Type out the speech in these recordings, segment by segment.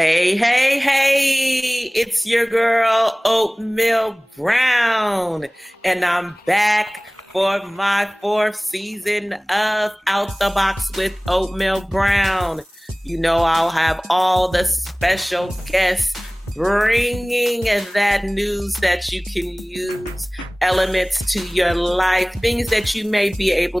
Hey, hey, hey, it's your girl, Oatmeal Brown, and I'm back for my fourth season of Out the Box with Oatmeal Brown. You know, I'll have all the special guests bringing that news that you can use, elements to your life, things that you may be able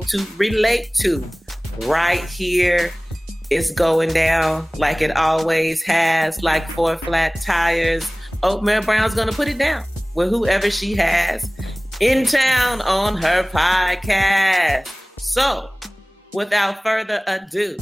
to relate to right here it's going down like it always has, like four flat tires. Oh, Oatmeal Brown's going to put it down with whoever she has in town on her podcast. So, without further ado,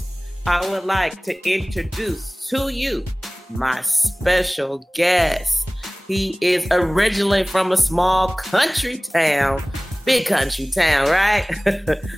I would like to introduce to you my special guest. He is originally from a small country town, big country town, right?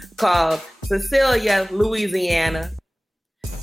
Called Cecilia, Louisiana.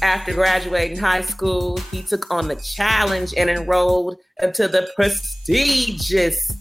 After graduating high school, he took on the challenge and enrolled into the prestigious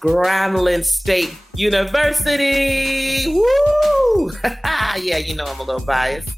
Grambling State University. Woo! yeah, you know I'm a little biased.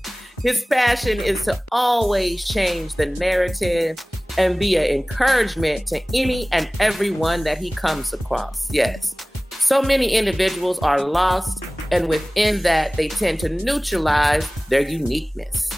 His passion is to always change the narrative and be an encouragement to any and everyone that he comes across. Yes. So many individuals are lost, and within that, they tend to neutralize their uniqueness.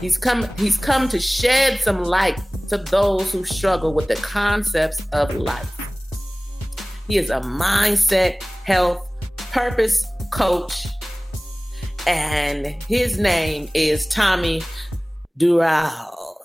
He's come he's come to shed some light to those who struggle with the concepts of life. He is a mindset, health, purpose coach, and his name is Tommy Dural.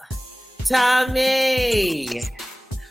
Tommy,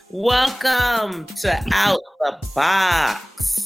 welcome to Out the Box.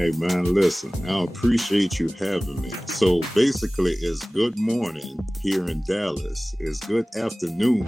Hey man, listen, I appreciate you having me. So basically, it's good morning here in Dallas, it's good afternoon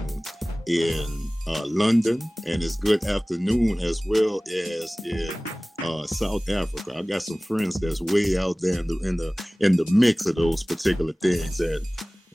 in uh, London, and it's good afternoon as well as in uh, South Africa. I got some friends that's way out there in the in the in the mix of those particular things, and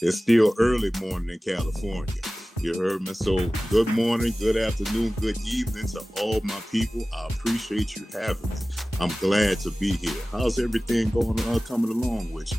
it's still early morning in California. You heard me? So, good morning, good afternoon, good evening to all my people. I appreciate you having me. I'm glad to be here. How's everything going uh, coming along with you?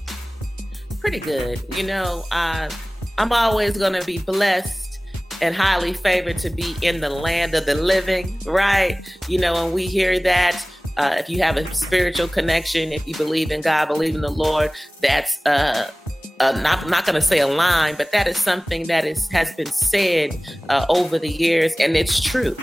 Pretty good. You know, uh, I'm always going to be blessed and highly favored to be in the land of the living, right? You know, when we hear that, uh, if you have a spiritual connection, if you believe in God, believe in the Lord, that's uh, uh, not not going to say a line, but that is something that is has been said uh, over the years, and it's true.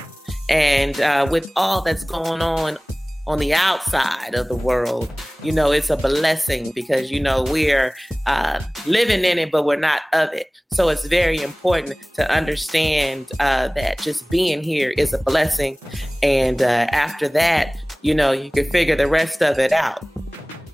And uh, with all that's going on on the outside of the world, you know, it's a blessing because you know we're uh, living in it, but we're not of it. So it's very important to understand uh, that just being here is a blessing, and uh, after that, you know, you can figure the rest of it out.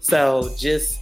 So just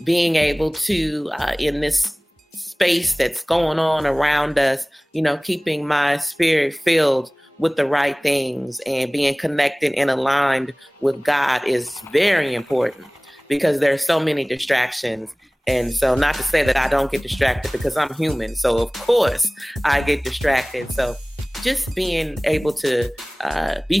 being able to uh, in this space that's going on around us you know keeping my spirit filled with the right things and being connected and aligned with god is very important because there are so many distractions. And so not to say that i don't get distracted because i'm human. So of course i get distracted. So just being able to uh, be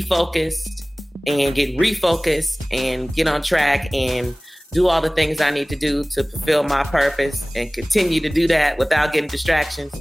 focused and get refocused and get on track and do all the things I need to do to fulfill my purpose and continue to do that without getting distractions.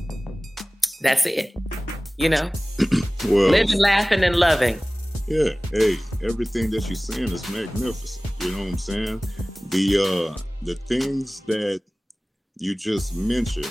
That's it. You know? well, living, laughing, and loving. Yeah. Hey, everything that you're saying is magnificent. You know what I'm saying? The uh the things that you just mentioned,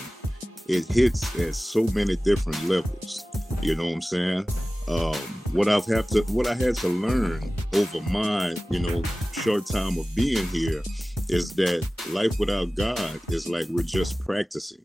it hits at so many different levels. You know what I'm saying? Um, what I've have to what I had to learn over my you know short time of being here is that life without God is like we're just practicing.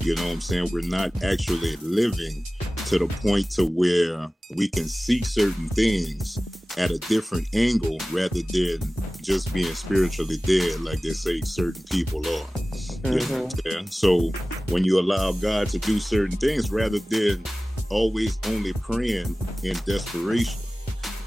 You know what I'm saying? We're not actually living to the point to where we can see certain things at a different angle rather than just being spiritually dead like they say certain people are. Mm-hmm. You know mm-hmm. So when you allow God to do certain things rather than always only praying in desperation.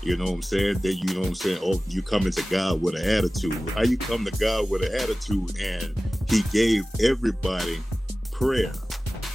You know what I'm saying? Then you know what I'm saying? Oh, you come into God with an attitude. How you come to God with an attitude and He gave everybody prayer.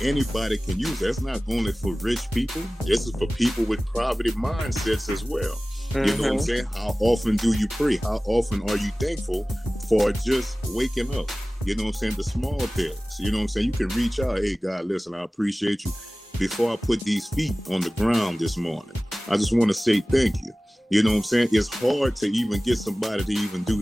Anybody can use it. That's not only for rich people, this is for people with poverty mindsets as well. Mm-hmm. You know what I'm mm-hmm. saying? How often do you pray? How often are you thankful for just waking up? You know what I'm saying? The small things. You know what I'm saying? You can reach out, hey God, listen, I appreciate you before I put these feet on the ground this morning. I just want to say thank you. You know what I'm saying? It's hard to even get somebody to even do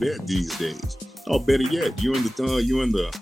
that these days. Oh, better yet, you in the uh, you in the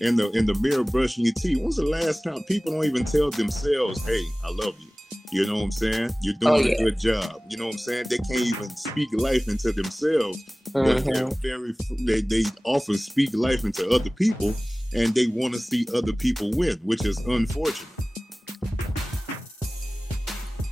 in the in the mirror brushing your teeth. When's the last time people don't even tell themselves, "Hey, I love you." You know what I'm saying? You're doing oh, yeah. a good job. You know what I'm saying? They can't even speak life into themselves, mm-hmm. but they're very they, they often speak life into other people, and they want to see other people win, which is unfortunate.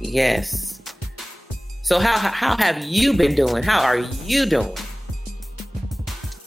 Yes. So how how have you been doing? How are you doing?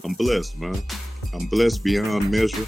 I'm blessed, man. I'm blessed beyond measure.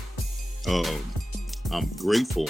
Um, I'm grateful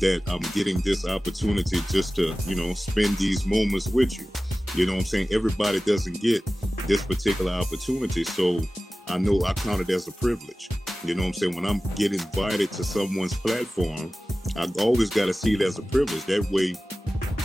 that I'm getting this opportunity just to, you know, spend these moments with you. You know what I'm saying? Everybody doesn't get this particular opportunity. So I know I count it as a privilege. You know what I'm saying? When I'm getting invited to someone's platform, I always got to see it as a privilege. That way,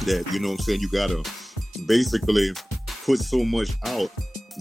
that, you know what I'm saying, you got to basically put so much out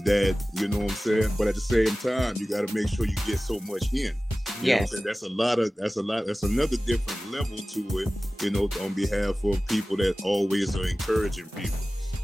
that, you know what I'm saying? But at the same time, you got to make sure you get so much in. You yes. That's a lot of that's a lot that's another different level to it, you know, on behalf of people that always are encouraging people.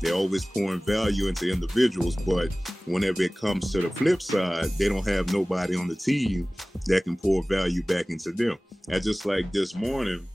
They're always pouring value into individuals, but whenever it comes to the flip side, they don't have nobody on the team that can pour value back into them. And just like this morning,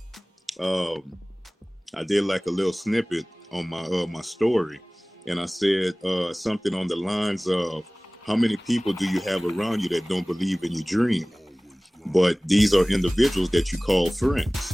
um, I did like a little snippet on my uh, my story, and I said uh, something on the lines of, "How many people do you have around you that don't believe in your dream?" but these are individuals that you call friends.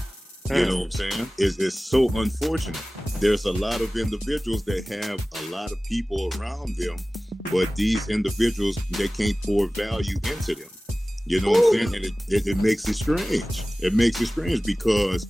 You know what I'm saying? It's, it's so unfortunate. There's a lot of individuals that have a lot of people around them, but these individuals they can't pour value into them. You know what I'm saying? And it, it, it, makes it strange. It makes it strange because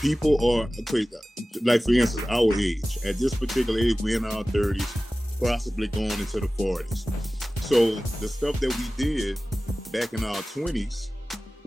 people are like for instance, our age. At this particular age, we're in our 30s, possibly going into the 40s. So the stuff that we did back in our 20s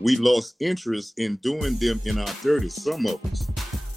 we lost interest in doing them in our 30s, some of us.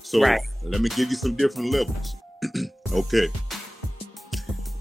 So right. let me give you some different levels. okay.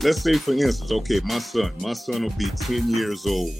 Let's say, for instance, okay, my son, my son will be 10 years old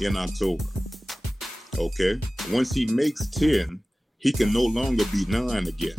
in October. Okay. Once he makes 10, he can no longer be nine again.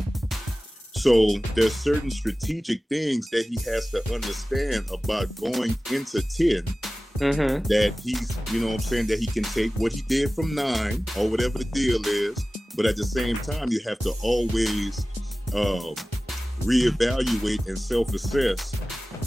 So there's certain strategic things that he has to understand about going into 10 mm-hmm. that he's, you know what I'm saying, that he can take what he did from nine or whatever the deal is. But at the same time, you have to always um, reevaluate and self assess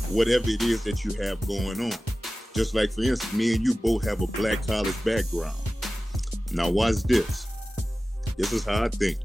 whatever it is that you have going on. Just like, for instance, me and you both have a black college background. Now, watch this. This is how I think.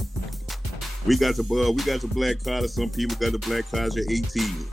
We got the uh, we got the black college. Some people got the black college at 18.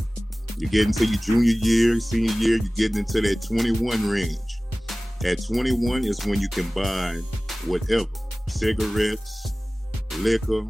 You get into your junior year, senior year, you're getting into that 21 range. At 21 is when you can buy whatever cigarettes, liquor.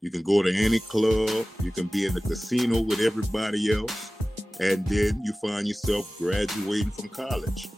You can go to any club. You can be in the casino with everybody else. And then you find yourself graduating from college.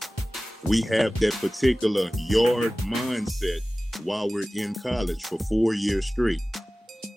We have that particular yard mindset while we're in college for four years straight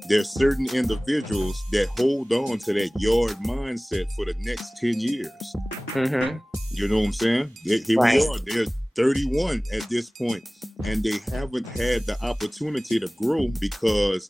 there's certain individuals that hold on to that yard mindset for the next 10 years. Mm-hmm. You know what I'm saying? Here right. we are. They're 31 at this point, and they haven't had the opportunity to grow because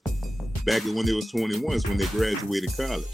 back when they was 21 is when they graduated college.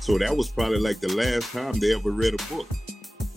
So that was probably like the last time they ever read a book.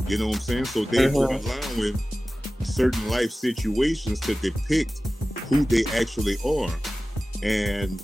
You know what I'm saying? So they're mm-hmm. allowing certain life situations to depict who they actually are. And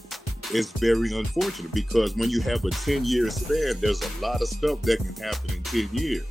it's very unfortunate because when you have a 10 year span, there's a lot of stuff that can happen in 10 years.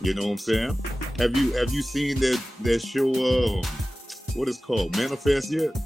You know what I'm saying? Have you have you seen that that show uh what is called Manifest yet?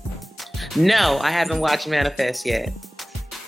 No, I haven't watched Manifest yet.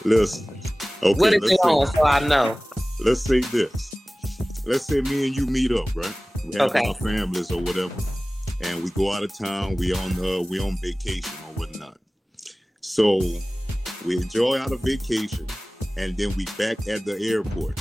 Listen. Okay, what is it on so I know? Let's say this. Let's say me and you meet up, right? We have okay. our families or whatever. And we go out of town, we on uh we on vacation or whatnot. So we enjoy our vacation, and then we back at the airport.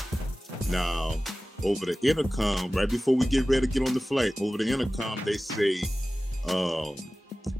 Now, over the intercom, right before we get ready to get on the flight, over the intercom, they say um,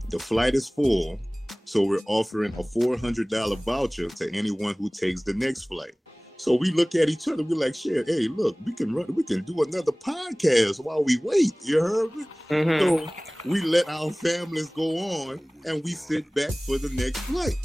the flight is full, so we're offering a $400 voucher to anyone who takes the next flight. So we look at each other. We're like, "Shit, hey, look, we can run, we can do another podcast while we wait." You heard me? Mm-hmm. So we let our families go on, and we sit back for the next flight.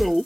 So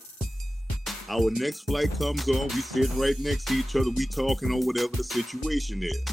Our next flight comes on. We sit right next to each other. We talking or whatever the situation is.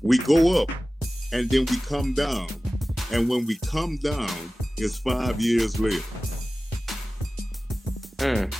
We go up, and then we come down. And when we come down, it's five years later. Mm.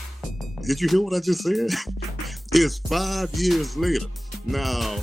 Did you hear what I just said? it's five years later. Now,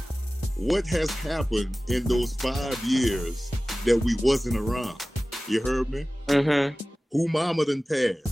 what has happened in those five years that we wasn't around? You heard me? Mm-hmm. Who mama done passed?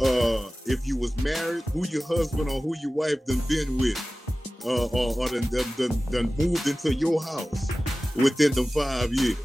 Uh, if you was married, who your husband or who your wife done been with, uh, or, or done, done, done, done moved into your house within the five years.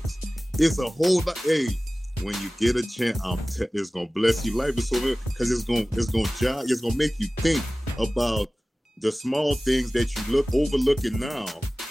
It's a whole lot. Hey, when you get a chance, I'm t- it's gonna bless you life. It's so because it's gonna it's gonna jog, it's gonna make you think about the small things that you look overlooking now,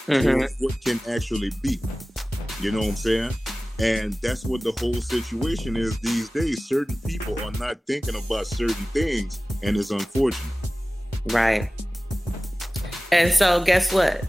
mm-hmm. what can actually be. You know what I'm saying? And that's what the whole situation is these days. Certain people are not thinking about certain things, and it's unfortunate. Right. And so, guess what?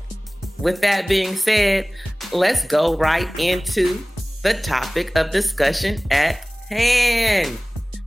With that being said, let's go right into the topic of discussion at hand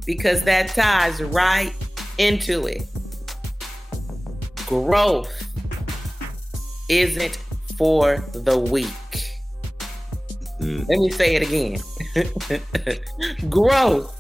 because that ties right into it. Growth isn't for the weak. Mm. Let me say it again. Growth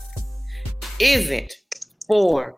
isn't for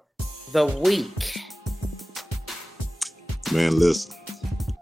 the weak. Man, listen.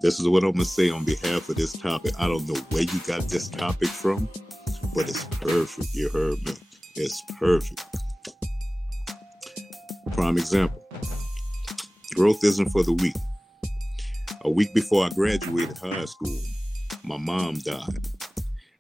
This is what I'm gonna say on behalf of this topic. I don't know where you got this topic from, but it's perfect. You heard me. It's perfect. Prime example. Growth isn't for the weak. A week before I graduated high school, my mom died.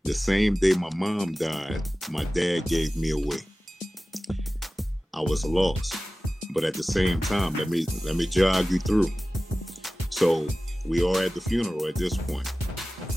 The same day my mom died, my dad gave me away. I was lost. But at the same time, let me let me jog you through. So we are at the funeral at this point.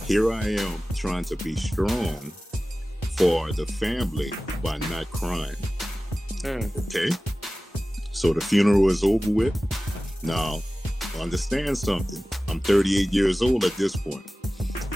Here I am trying to be strong for the family by not crying. Mm. Okay? So the funeral is over with. Now, understand something. I'm 38 years old at this point.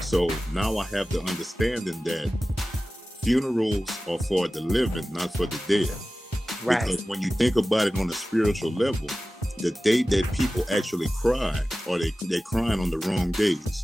So now I have the understanding that funerals are for the living, not for the dead. Right. Because when you think about it on a spiritual level, the day that people actually cry or they, they're crying on the wrong days.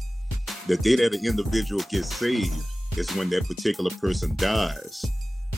The day that an individual gets saved is when that particular person dies.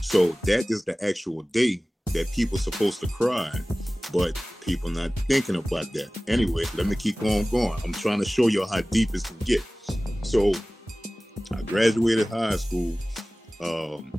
So that is the actual day that people supposed to cry, but people not thinking about that. Anyway, let me keep on going. I'm trying to show you how deep it can get. So I graduated high school. Um,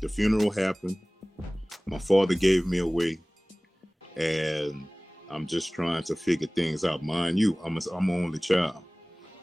the funeral happened. My father gave me away and I'm just trying to figure things out. Mind you, I'm a, I'm only child.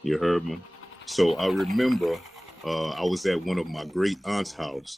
You heard me. So I remember uh, I was at one of my great aunt's house,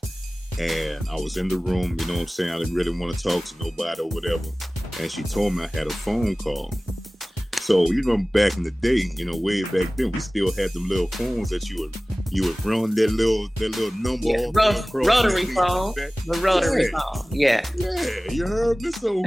and I was in the room. You know what I'm saying? I didn't really want to talk to nobody or whatever. And she told me I had a phone call. So you remember back in the day, you know, way back then, we still had them little phones that you would you would run that little that little number yeah, ro- rotary phone, the rotary yeah. phone. Yeah, yeah, you heard me. So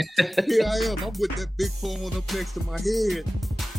here I am. I'm with that big phone up next to my head,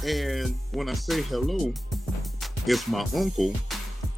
and when I say hello, it's my uncle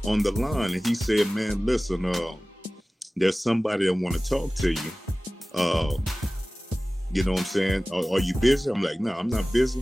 on the line, and he said, "Man, listen, uh, there's somebody that want to talk to you." Uh, you know what I'm saying? Are, are you busy? I'm like, no, I'm not busy.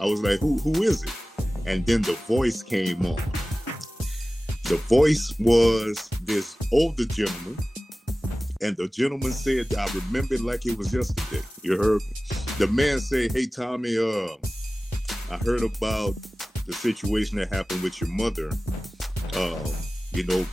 I was like, who who is it? And then the voice came on. The voice was this older gentleman. And the gentleman said, I remember it like it was yesterday. You heard me? The man said, Hey Tommy, uh, I heard about the situation that happened with your mother. Uh, you know,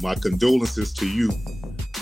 my condolences to you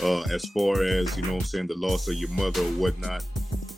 uh, as far as, you know I'm saying, the loss of your mother or whatnot.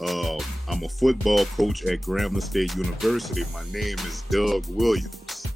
Um, I'm a football coach at Grambling State University. My name is Doug Williams.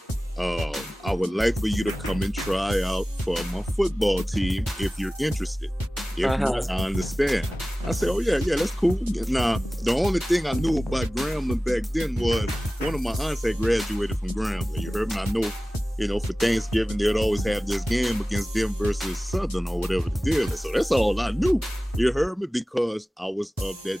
Um, I would like for you to come and try out for my football team if you're interested. If uh-huh. not, I understand. I said, oh yeah, yeah, that's cool. Now, the only thing I knew about Grambling back then was one of my aunts had graduated from Grambling. You heard me? I know you know, for Thanksgiving, they'd always have this game against them versus Southern or whatever the deal is. So that's all I knew. You heard me? Because I was of that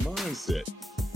mindset.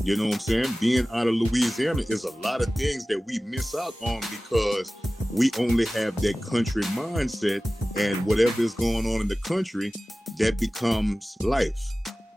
You know what I'm saying? Being out of Louisiana is a lot of things that we miss out on because we only have that country mindset and whatever is going on in the country, that becomes life.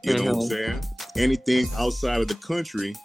You mm-hmm. know what I'm mm-hmm. saying? Anything outside of the country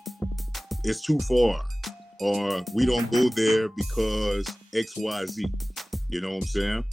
is too far, or we don't go there because X, Y, Z. You know what I'm saying?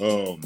Um,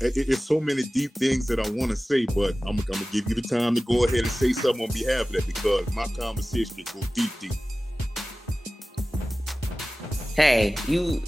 it, it's so many deep things that I want to say, but I'm, I'm, gonna give you the time to go ahead and say something on behalf of that because my conversation go deep, deep. Hey, you.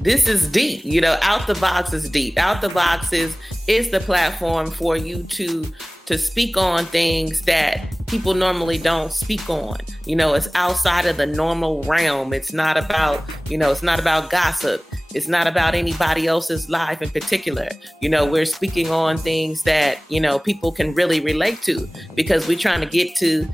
This is deep. You know, out the box is deep. Out the box is is the platform for you to to speak on things that people normally don't speak on. You know, it's outside of the normal realm. It's not about, you know, it's not about gossip. It's not about anybody else's life in particular. You know, we're speaking on things that, you know, people can really relate to because we're trying to get to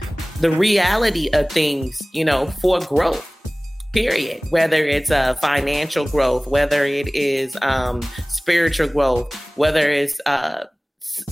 the reality of things, you know, for growth period whether it's uh, financial growth whether it is um, spiritual growth whether it's uh,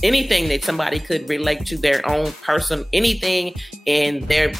anything that somebody could relate to their own person, anything in their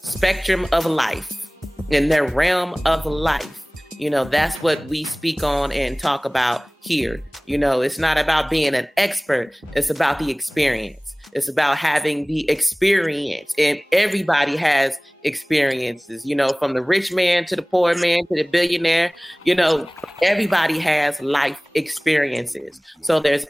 spectrum of life, in their realm of life. You know, that's what we speak on and talk about here. You know, it's not about being an expert, it's about the experience. It's about having the experience. And everybody has experiences, you know, from the rich man to the poor man to the billionaire, you know, everybody has life experiences. So there's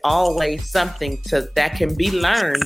always something to that can be learned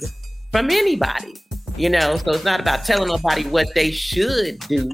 from anybody. You know, so it's not about telling nobody what they should do,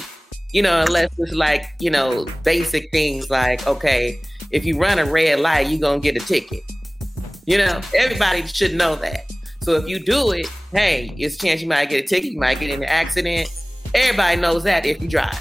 you know, unless it's like, you know, basic things like, okay, if you run a red light, you're gonna get a ticket. You know, everybody should know that. So if you do it, hey, it's chance you might get a ticket, you might get in an accident. Everybody knows that if you drive.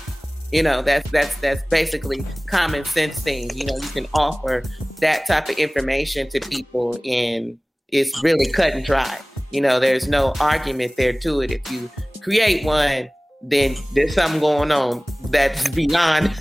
You know, that's that's that's basically common sense things. You know, you can offer that type of information to people and it's really cut and dry. You know, there's no argument there to it. If you create one, then there's something going on that's beyond,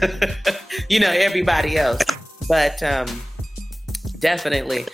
you know, everybody else. But um, definitely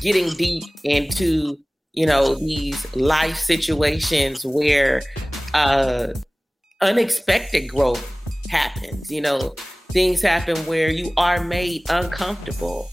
getting deep into you know, these life situations where uh, unexpected growth happens. You know, things happen where you are made uncomfortable.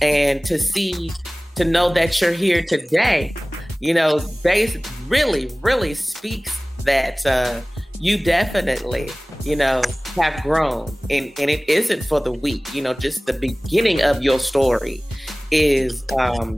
And to see, to know that you're here today, you know, base really, really speaks that uh, you definitely, you know, have grown. And, and it isn't for the weak, you know, just the beginning of your story is um,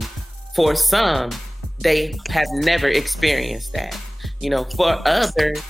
for some they have never experienced that. You know, for others,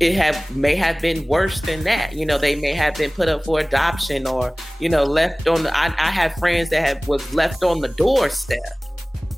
it have may have been worse than that. You know, they may have been put up for adoption or you know left on. The, I, I have friends that have was left on the doorstep.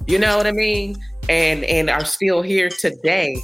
You know what I mean? And and are still here today.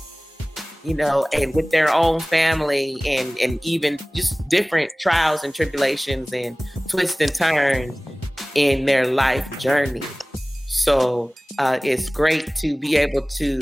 You know, and with their own family and and even just different trials and tribulations and twists and turns in their life journey. So uh, it's great to be able to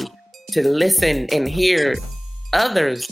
to listen and hear others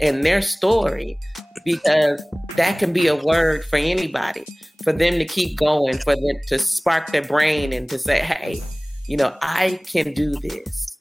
and their story because that can be a word for anybody for them to keep going for them to spark their brain and to say hey you know i can do this.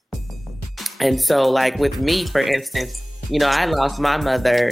And so like with me for instance you know i lost my mother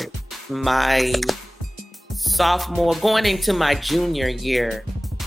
my sophomore going into my junior year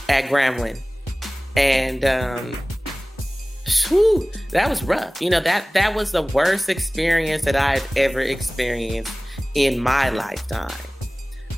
at grambling and um whew, that was rough. You know, that that was the worst experience that I've ever experienced in my lifetime.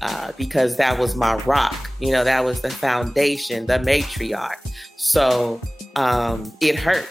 Uh, because that was my rock, you know, that was the foundation, the matriarch. So um, it hurt.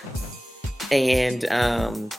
And um,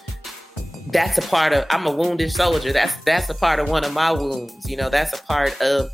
that's a part of I'm a wounded soldier. That's that's a part of one of my wounds. You know, that's a part of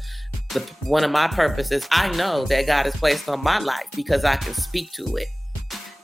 the one of my purposes. I know that God has placed on my life because I can speak to it.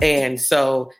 And so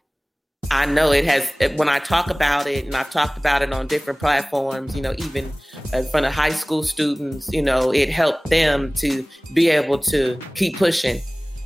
I know it has, when I talk about it, and I've talked about it on different platforms, you know, even in front of high school students, you know, it helped them to be able to keep pushing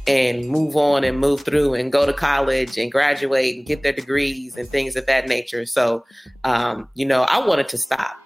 and move on and move through and go to college and graduate and get their degrees and things of that nature. So, um, you know, I wanted to stop,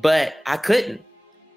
but I couldn't.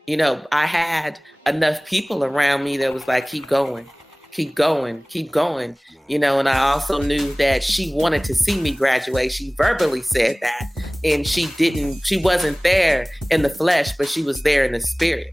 You know, I had enough people around me that was like, keep going, keep going, keep going, you know. And I also knew that she wanted to see me graduate. She verbally said that, and she didn't, she wasn't there in the flesh, but she was there in the spirit.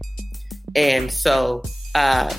And so, uh,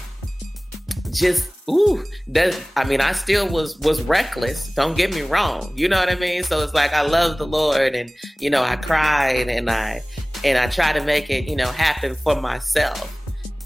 just ooh, that I mean, I still was was reckless. Don't get me wrong. You know what I mean? So it's like I love the Lord, and you know, I cried and I and I try to make it, you know, happen for myself.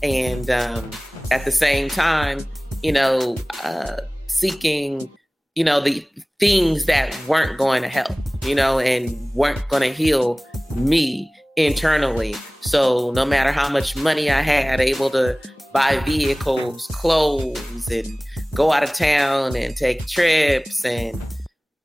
And um, at the same time, you know, uh, seeking, you know, the things that weren't going to help, you know, and weren't going to heal me internally. So no matter how much money I had, able to buy vehicles, clothes, and go out of town and take trips and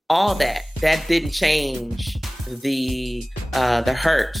all that, that didn't change the uh, the hurt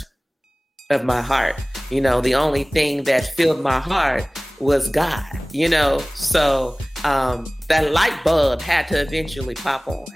of my heart. You know, the only thing that filled my heart was God, you know. So um, that light bulb had to eventually pop on.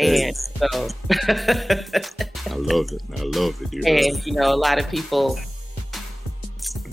And so I love it. I love it. And you know, a lot of people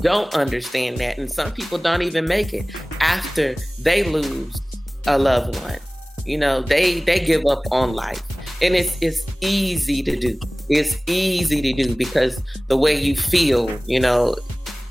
don't understand that. And some people don't even make it after they lose a loved one. You know, they they give up on life. And it's it's easy to do it's easy to do because the way you feel, you know,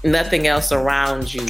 nothing else around you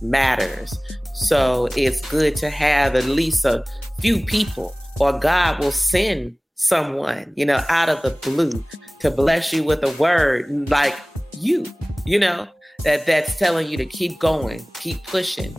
matters. So it's good to have at least a few people, or God will send someone, you know, out of the blue to bless you with a word like you, you know, that that's telling you to keep going, keep pushing.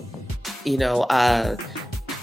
You know, uh,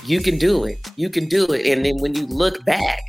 you can do it. You can do it. And then when you look back,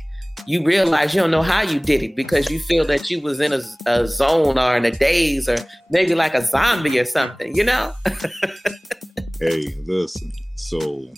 you realize you don't know how you did it because you feel that you was in a, a zone or in a daze or maybe like a zombie or something, you know? hey, listen. So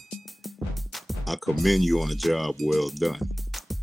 I commend you on a job well done.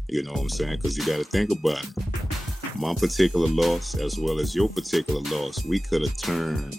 You know what I'm saying? Because you got to think about it. My particular loss, as well as your particular loss, we could have turned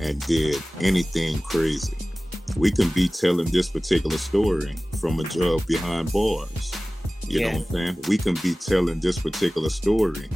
and did anything crazy. We can be telling this particular story from a job behind bars you yeah. know what I'm saying? We can be telling this particular story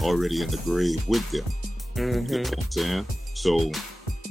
already in the grave with them. Mm-hmm. You know what I'm saying? So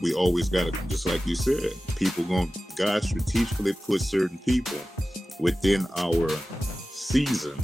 we always got to, just like you said, people going, God strategically put certain people within our season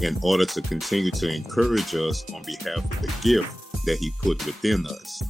in order to continue to encourage us on behalf of the gift that He put within us.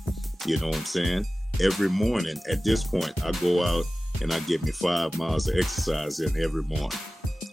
You know what I'm saying? Every morning at this point, I go out and I get me five miles of exercise in every morning.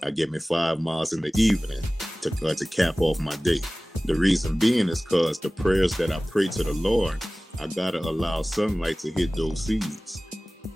I get me five miles in the evening to, uh, to cap off my day. The reason being is because the prayers that I pray to the Lord, I gotta allow sunlight to hit those seeds.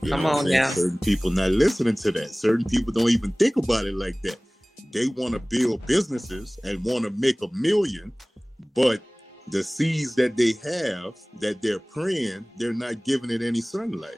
You Come on now. Certain people not listening to that. Certain people don't even think about it like that. They want to build businesses and want to make a million, but the seeds that they have that they're praying, they're not giving it any sunlight.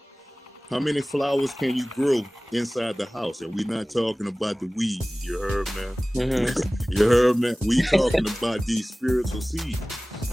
How many flowers can you grow inside the house? And we're not talking about the weed. You heard, man? Mm-hmm. you heard, man? We talking about these spiritual seeds.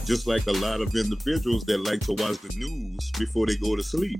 Just like a lot of individuals that like to watch the news before they go to sleep.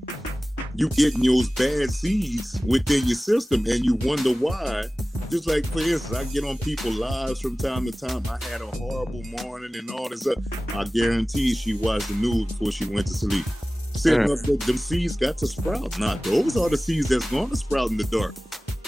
You getting those bad seeds within your system and you wonder why. Just like for instance, I get on people lives from time to time. I had a horrible morning and all this. I guarantee she watched the news before she went to sleep setting up that them seeds got to sprout. Now those are the seeds that's going to sprout in the dark.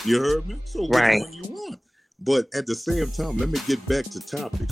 You heard me? So which right. one you want? But at the same time, let me get back to topic.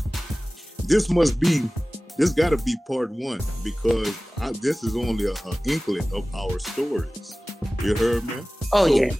This must be this got to be part one because I, this is only a, a, inkling of our stories. You heard me? Oh so, yeah.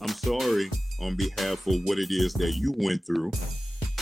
I'm sorry on behalf of what it is that you went through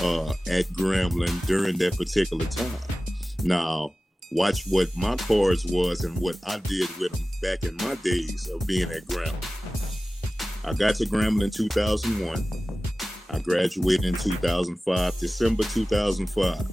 uh, at Grambling during that particular time. Now, watch what my cards was and what I did with them back in my days of being at Grambling. I got to Grambling in 2001. I graduated in 2005, December 2005.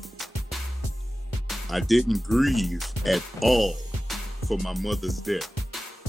I didn't grieve at all for my mother's death.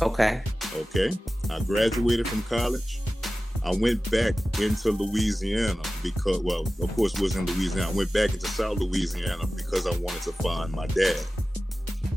Okay. Okay. I graduated from college. I went back into Louisiana because, well, of course, it was in Louisiana. I went back into South Louisiana because I wanted to find my dad.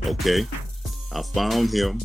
Okay. I found him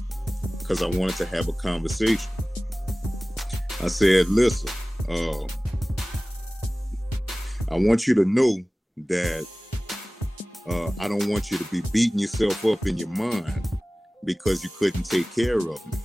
because I wanted to have a conversation. I said, listen, uh, I want you to know that uh, I don't want you to be beating yourself up in your mind because you couldn't take care of me.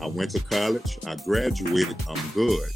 I went to college, I graduated, I'm good.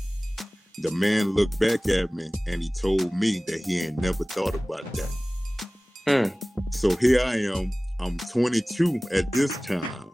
The man looked back at me and he told me that he ain't never thought about that. Mm. So here I am I'm 22 at this time,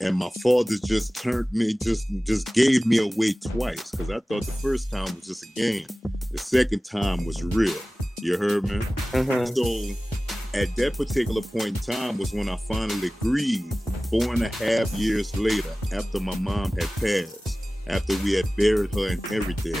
and my father just turned me, just just gave me away twice because I thought the first time was just a game, the second time was real. You heard me? Mm-hmm. So at that particular point in time was when I finally grieved. Four and a half years later, after my mom had passed, after we had buried her and everything,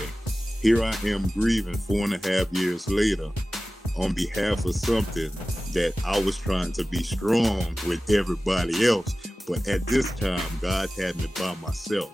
here I am grieving four and a half years later on behalf of something that I was trying to be strong with everybody else. But at this time, God had me by myself.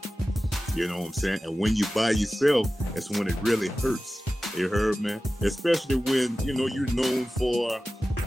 You know what I'm saying? And when you by yourself, that's when it really hurts. You heard man? Especially when, you know, you're known for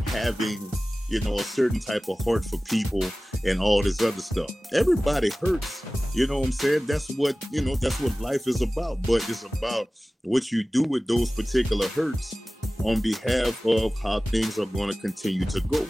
having, you know, a certain type of heart for people and all this other stuff. Everybody hurts. You know what I'm saying? That's what, you know, that's what life is about. But it's about what you do with those particular hurts on behalf of how things are going to continue to go.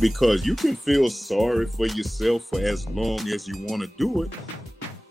Because you can feel sorry for yourself for as long as you want to do it.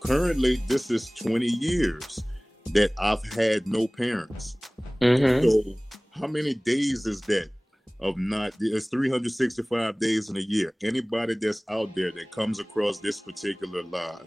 Currently, this is 20 years that I've had no parents. Mm-hmm. So, how many days is that of not? It's 365 days in a year. Anybody that's out there that comes across this particular live,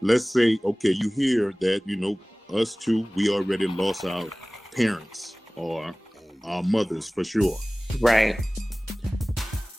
let's say, okay, you hear that, you know, us two, we already lost our parents or our mothers for sure. Right.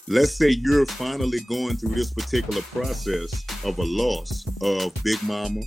Let's say you're finally going through this particular process of a loss of Big Mama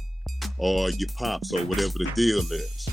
or your pops or whatever the deal is.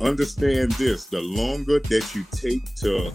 Understand this the longer that you take to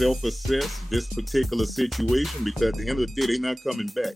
self assess this particular situation, because at the end of the day, they're not coming back.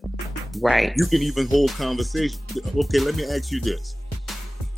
Right. You can even hold conversation. Okay, let me ask you this.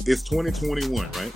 It's 2021, right?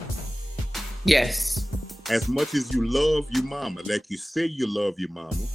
Yes as much as you love your mama, like you say you love your mama,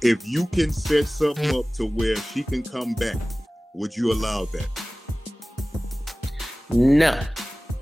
if you can set something up to where she can come back, would you allow that? No.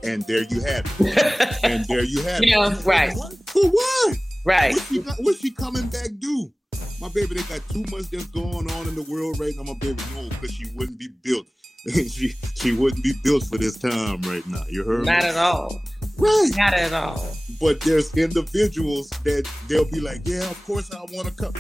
And there you have it. and there you have you know, it. right. For what? Right. What's she, what's she coming back do? My baby, they got too much that's going on in the world right now. My baby, no, because she wouldn't be built. she she wouldn't be built for this time right now. You heard Not me? at all. Right. Not at all. But there's individuals that they'll be like, yeah, of course I want to come.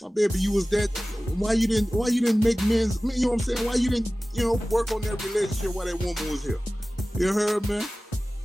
My baby, you was that. Why you didn't? Why you didn't make men's? You know what I'm saying? Why you didn't? You know, work on that relationship while that woman was here. You heard me?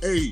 Hey,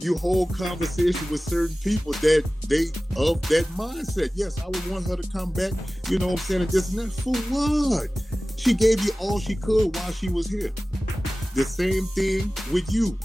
you hold conversation with certain people that they of that mindset. Yes, I would want her to come back. You know what I'm saying? And this and that. For what? She gave you all she could while she was here. The same thing with you.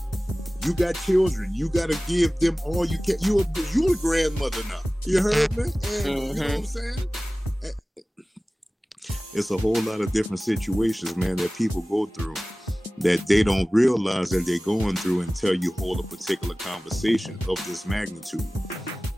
You got children. You got to give them all you can. You a, you a grandmother now. You heard me? And mm-hmm. you know what I'm mm-hmm. saying? It's a whole lot of different situations, man, that people go through that they don't realize that they're going through until you hold a particular conversation of this magnitude.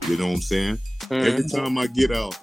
You know what I'm saying? Mm-hmm. Every time I get out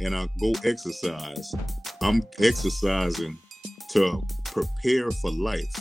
and I go exercise, I'm exercising to prepare for life.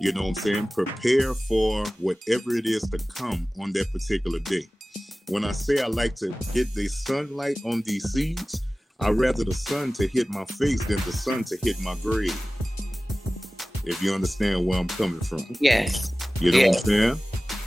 You know what I'm saying? Prepare for whatever it is to come on that particular day. When I say I like to get the sunlight on these seeds, I'd rather the sun to hit my face than the sun to hit my grave. If you understand where I'm coming from. Yes. You know yes. what I'm saying?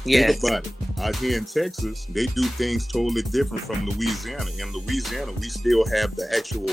Yes. Think about it. Out here in Texas, they do things totally different from Louisiana. In Louisiana, we still have the actual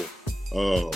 um,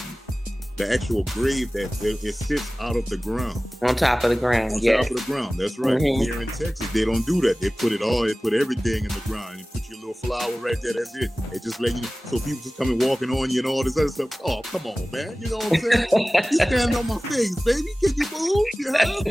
the actual grave that it sits out of the ground. On top of the ground. On yes. top of the ground. That's right. Mm-hmm. Here in Texas, they don't do that. They put it all. They put everything in the ground. You put your little flower right there. That's it. They just let you. So people just come and walking on you and all this other stuff. Oh, come on, man. You know what I'm saying? you stand on my face, baby. Can you move? You know?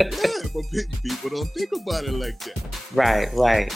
yeah, but people don't think about it like that. Right. Right.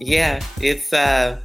Yeah. It's uh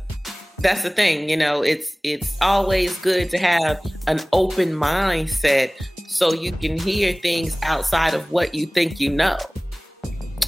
that's the thing, you know, it's it's always good to have an open mindset so you can hear things outside of what you think you know.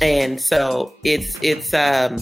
And so it's it's um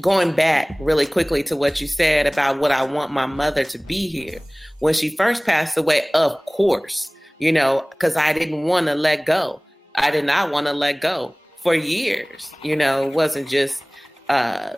going back really quickly to what you said about what I want my mother to be here. When she first passed away, of course, you know, because I didn't want to let go. I did not want to let go for years. You know, it wasn't just uh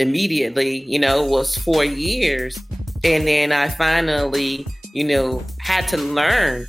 immediately, you know, was four years. And then I finally, you know, had to learn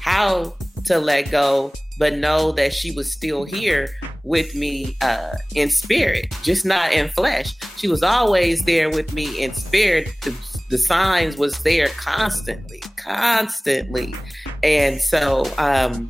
how to let go, but know that she was still here with me uh, in spirit, just not in flesh. She was always there with me in spirit. The, the signs was there constantly, constantly. And so, um,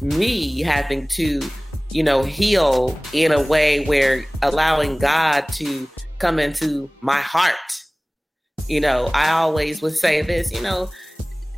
me having to, you know, heal in a way where allowing God to come into my heart. You know, I always would say this, you know,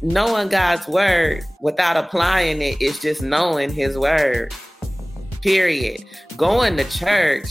knowing God's word without applying it is just knowing his word. Period. Going to church,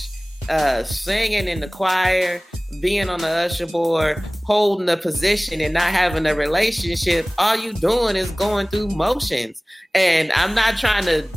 uh, singing in the choir, being on the usher board, holding a position and not having a relationship, all you doing is going through motions. And I'm not trying to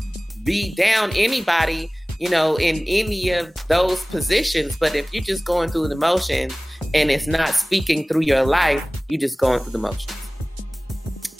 beat down anybody, you know, in any of those positions, but if you're just going through the motions and it's not speaking through your life, you're just going through the motions.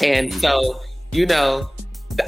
And so, you know,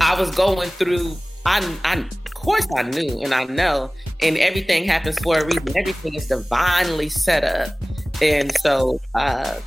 I was going through I, I of course I knew and I know and everything happens for a reason. Everything is divinely set up. And so uh,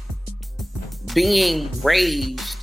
being raised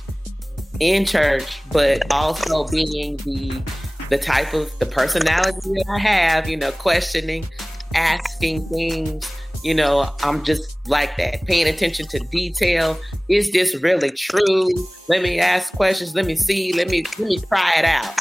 in church, but also being the the type of the personality that I have, you know, questioning, asking things, you know, I'm just like that, paying attention to detail. Is this really true? Let me ask questions. Let me see. Let me let me try it out.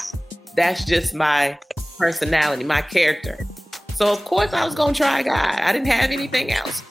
That's just my personality, my character. So of course I was gonna try God. I didn't have anything else.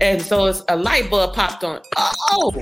And so it's a light bulb popped on. Oh,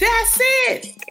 that's it.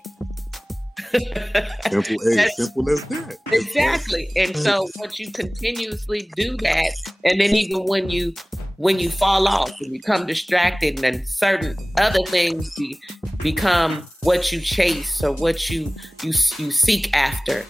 Simple, hey, simple as that. Exactly. And so once you continuously do that, and then even when you when you fall off and become distracted, and then certain other things be, become what you chase or what you you you seek after,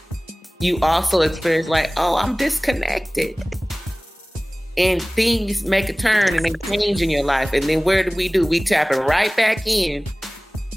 you also experience like, oh, I'm disconnected. And things make a turn and they change in your life. And then where do we do? We tap it right back in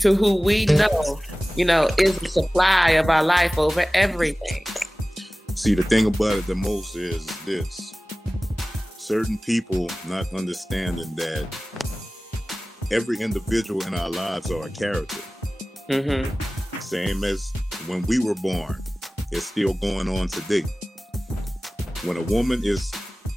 to who we know, you know, is the supply of our life over everything. See, the thing about it the most is this certain people not understanding that every individual in our lives are a character. Mm-hmm. Same as when we were born it's still going on today. When a woman is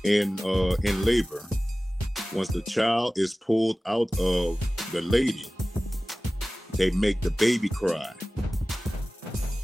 in uh, in labor, once the child is pulled out of the lady, they make the baby cry.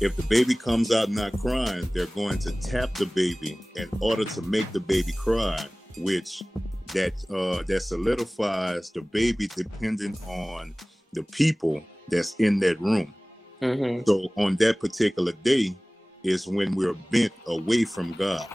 If the baby comes out not crying, they're going to tap the baby in order to make the baby cry, which that uh, that solidifies the baby dependent on the people that's in that room. Mm-hmm. So on that particular day, is when we're bent away from God.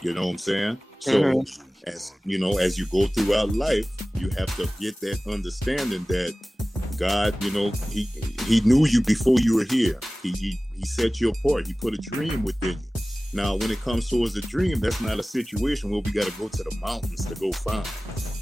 You know what I'm saying? So mm-hmm. as you know, as you go throughout life, you have to get that understanding that God, you know, He He knew you before you were here. He He, he set you apart. He put a dream within you. Now, when it comes towards a dream, that's not a situation where we got to go to the mountains to go find.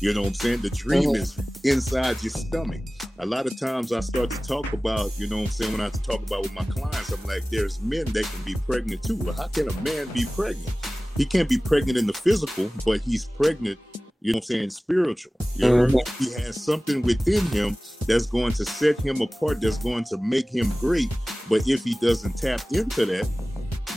You know what I'm saying? The dream mm-hmm. is inside your stomach. A lot of times I start to talk about, you know what I'm saying, when I talk about with my clients, I'm like, there's men that can be pregnant too. Well, how can a man be pregnant? He can't be pregnant in the physical, but he's pregnant you know what I'm saying, spiritual. You know, mm-hmm. he has something within him that's going to set him apart, that's going to make him great. But if he doesn't tap into that,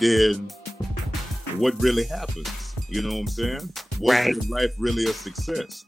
then what really happens. You know what I'm saying? What right. life really a success?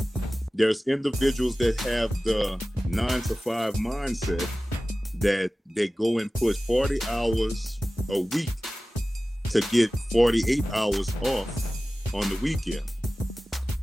There's individuals that have the nine to five mindset that they go and put 40 hours a week to get 48 hours off on the weekend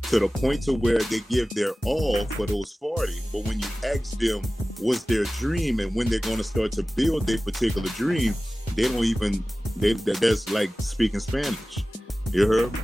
to the point to where they give their all for those 40 but when you ask them what's their dream and when they're going to start to build their particular dream they don't even they that's like speaking spanish. You heard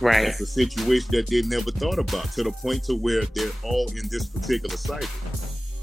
right. It's a situation that they never thought about to the point to where they're all in this particular cycle.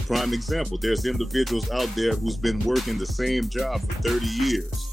Prime example there's individuals out there who's been working the same job for 30 years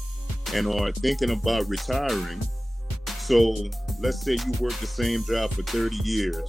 and are thinking about retiring so let's say you work the same job for 30 years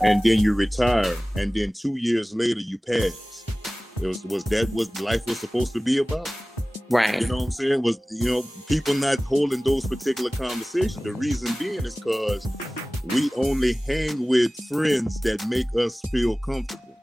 and then you retire and then two years later you pass. It was was that what life was supposed to be about? Right. You know what I'm saying? Was you know, people not holding those particular conversations. The reason being is because we only hang with friends that make us feel comfortable.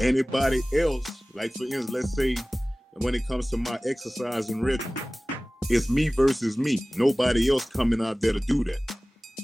Anybody else, like for instance, let's say when it comes to my exercise and rhythm, it's me versus me. Nobody else coming out there to do that.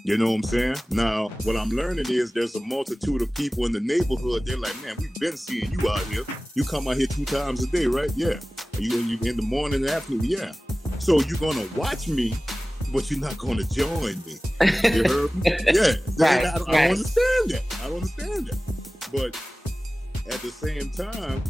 You know what I'm saying? Now, what I'm learning is there's a multitude of people in the neighborhood. They're like, man, we've been seeing you out here. You come out here two times a day, right? Yeah. Are you, you in the morning and afternoon? Yeah. So you're gonna watch me, but you're not gonna join me. You heard me? Yeah. right, I, I, right. I don't understand that. I don't understand that. But at the same time,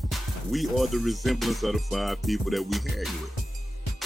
we are the resemblance of the five people that we hang with.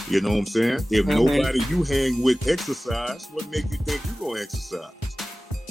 You know what I'm saying? If mm-hmm. nobody you hang with exercise, what make you think you're gonna exercise?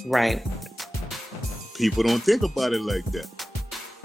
Right. People don't think about it like that.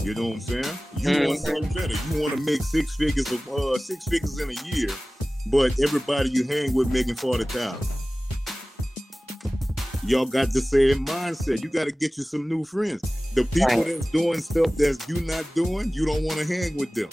You know what I'm saying? You mm-hmm. want something better. You want to make six figures of uh, six figures in a year, but everybody you hang with making forty thousand. Y'all got the same mindset. You got to get you some new friends. The people right. that's doing stuff that you not doing, you don't want to hang with them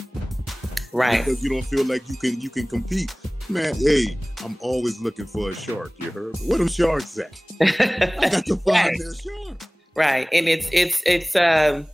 right? Because you don't feel like you can you can compete. Man, hey, I'm always looking for a shark. You heard? Where them sharks at? I got to find right. that shark. Right, and it's it's it's um,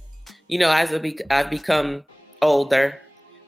you know, as I've become older,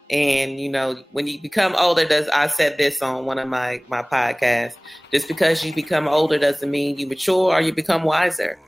and you know, when you become older, does I said this on one of my my podcasts. Just because you become older doesn't mean you mature or you become wiser.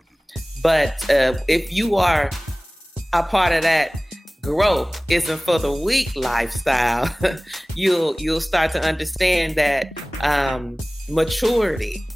But uh, if you are a part of that growth isn't for the weak lifestyle, you'll you'll start to understand that um, maturity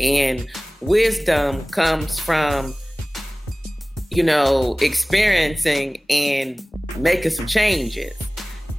and wisdom comes from you know experiencing and making some changes.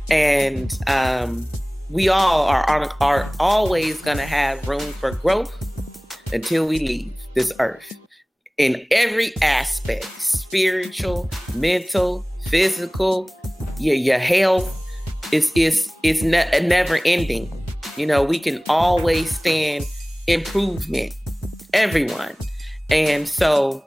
And um, we all are, are, are always going to have room for growth until we leave this earth in every aspect spiritual, mental, physical, your, your health is is is ne- never ending. You know, we can always stand improvement, everyone. And so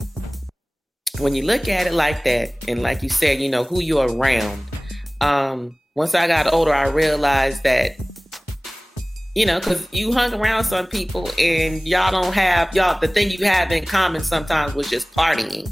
when you look at it like that, and like you said, you know, who you're around, um, once I got older, I realized that you know, because you hung around some people and y'all don't have y'all the thing you have in common sometimes was just partying,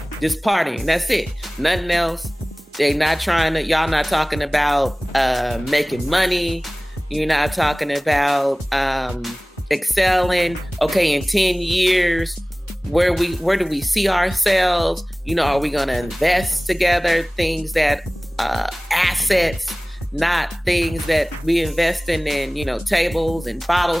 just partying. That's it. Nothing else. They not trying to. Y'all not talking about uh, making money. You're not talking about um, excelling. Okay, in ten years, where we where do we see ourselves? You know, are we going to invest together? Things that uh, assets not things that we investing in, you know, tables and bottle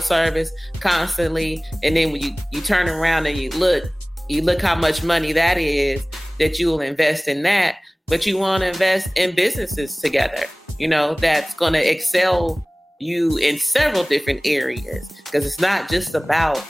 service constantly. And then when you, you turn around and you look, you look how much money that is that you will invest in that, but you want to invest in businesses together, you know, that's going to excel you in several different areas because it's not just about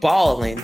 balling.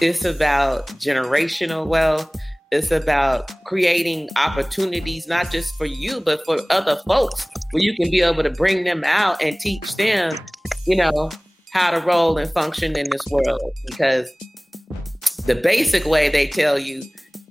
It's about generational wealth. It's about creating opportunities, not just for you, but for other folks, where you can be able to bring them out and teach them, you know, how to roll and function in this world. Because the basic way they tell you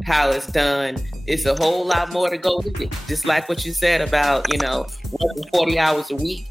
how it's done is a whole lot more to go with it. Just like what you said about, you know, working 40 hours a week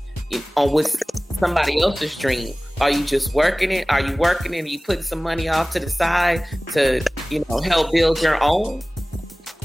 on with somebody else's dream are you just working it? Are you working it? Are you putting some money off to the side to, you know, help build your own?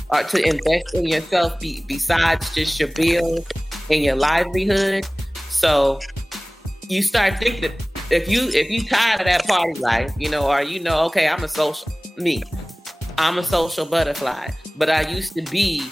Or to invest in yourself be, besides just your bills and your livelihood? So you start thinking if you if you tired of that party life, you know, or you know, okay, I'm a social me. I'm a social butterfly, but I used to be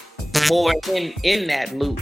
more in in that loop.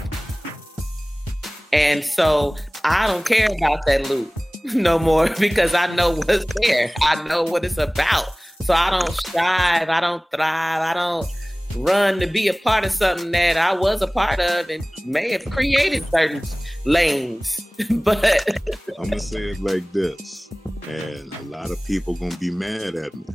And so I don't care about that loop. no more because I know what's there. I know what it's about. So I don't strive, I don't thrive, I don't run to be a part of something that I was a part of and may have created certain lanes. but I'm gonna say it like this, and a lot of people gonna be mad at me.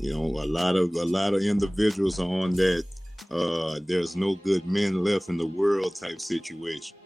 You know, a lot of a lot of individuals are on that uh there's no good men left in the world type situation.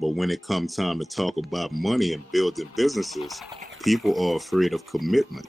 But when it comes time to talk about money and building businesses, people are afraid of commitment.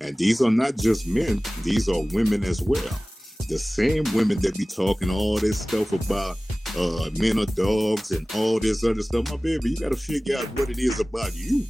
And these are not just men, these are women as well. The same women that be talking all this stuff about uh, men are dogs and all this other stuff. My baby, you got to figure out what it is about you.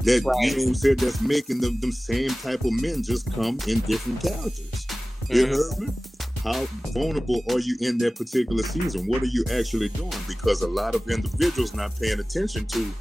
That right. you know what said that's making them them same type of men just come in different characters. You mm-hmm. heard me? How vulnerable are you in that particular season? What are you actually doing? Because a lot of individuals not paying attention to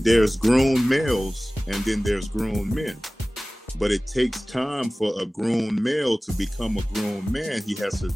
there's grown males and then there's grown men. but it takes time for a grown male to become a grown man. He has to,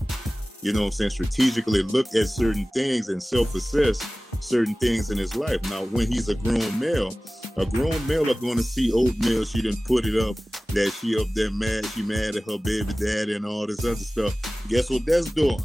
you know I'm saying, strategically look at certain things and self-assess certain things in his life. Now, when he's a grown male, a grown male are going to see oatmeal. She didn't put it up that she up there mad. She mad at her baby daddy and all this other stuff. Guess what that's doing?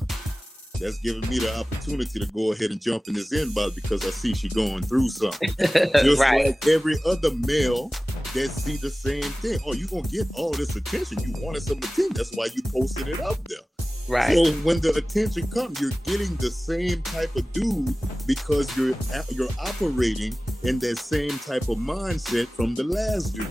That's giving me the opportunity to go ahead and jump in this inbox because I see she going through something. Just right. like every other male that see the same thing. Oh, you gonna get all this attention. You wanted some attention. That's why you posted it up there. Right. So when the attention comes, you're getting the same type of dude because you're you're operating in that same type of mindset from the last dude.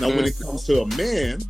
Now, mm-hmm. when it mm-hmm. comes to a man,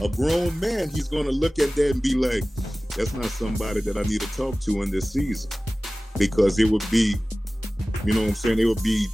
a grown man, he's going to look at that and be like, "That's not somebody that I need to talk to in this season," because it would be, you know, what I'm saying, it would be.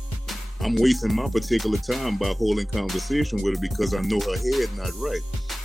I'm wasting my particular time by holding conversation with her because I know her head not right.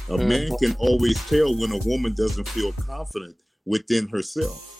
A mm-hmm. man can always tell when a woman doesn't feel confident within herself.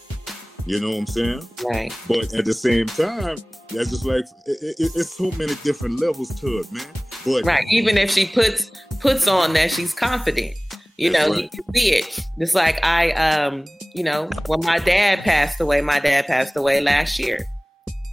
You know what I'm saying? Right. But at the same time, that's just like it, it, it's so many different levels to it, man. But right, even if she puts puts on that she's confident, you know, right. you can see it. It's like I, um, you know, when my dad passed away, my dad passed away last year,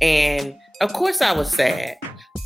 and of course I was sad.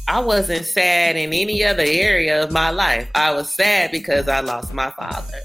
I wasn't sad in any other area of my life. I was sad because I lost my father.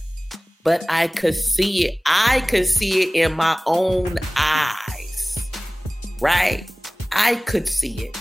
But I could see it. I could see it in my own eyes. Right? I could see it.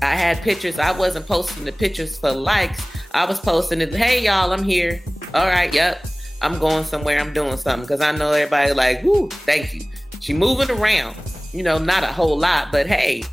I had pictures. I wasn't posting the pictures for likes. I was posting it. Hey, y'all, I'm here. All right, yep. I'm going somewhere. I'm doing something because I know everybody like, whoo, thank you. She moving around. You know, not a whole lot, but hey,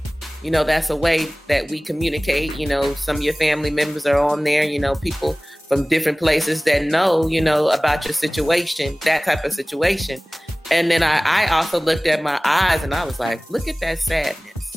you know that's a way that we communicate you know some of your family members are on there you know people from different places that know you know about your situation that type of situation. And then I, I also looked at my eyes and i was like look at that sadness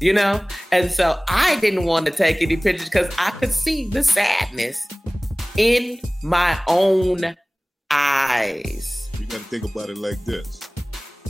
you know? And so i didn't want to take any pictures because i could see the sadness in my own eyes. You got to think about it like this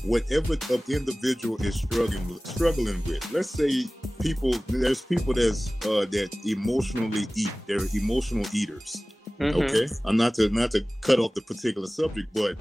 whatever the individual is struggling with, struggling with. Let's say people, there's people that's uh, that emotionally eat. They're emotional eaters. Mm-hmm. Okay, I'm not to not to cut off the particular subject, but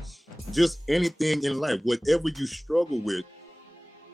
just anything in life, whatever you struggle with.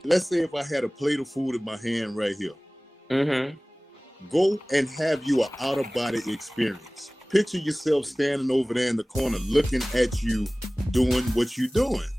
Let's say if I had a plate of food in my hand right here. Mm-hmm. Go and have you an out of body experience. Picture yourself standing over there in the corner, looking at you doing what you're doing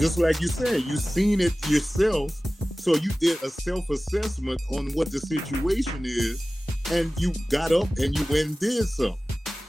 just like you said, you seen it yourself. So you did a self-assessment on what the situation is, and you got up and you went and did something.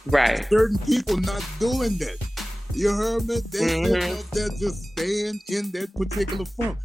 Right. Certain people not doing that. You heard me? They mm-hmm. up there just staying in that particular funk.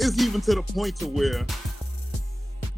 It's even to the point to where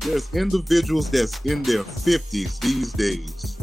there's individuals that's in their 50s these days.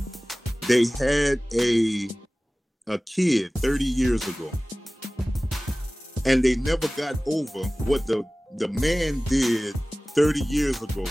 They had a a kid 30 years ago and they never got over what the the man did 30 years ago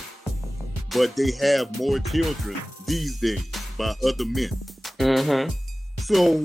but they have more children these days by other men mm-hmm. so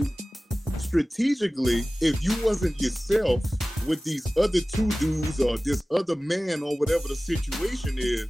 strategically if you wasn't yourself with these other two dudes or this other man or whatever the situation is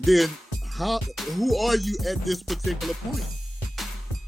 then how who are you at this particular point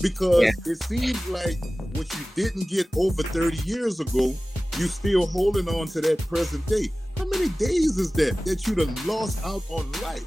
because yeah. it seems like what you didn't get over 30 years ago you still holding on to that present day. How many days is that that you'd have lost out on life?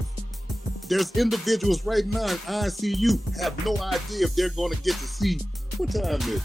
There's individuals right now in ICU have no idea if they're going to get to see what time is.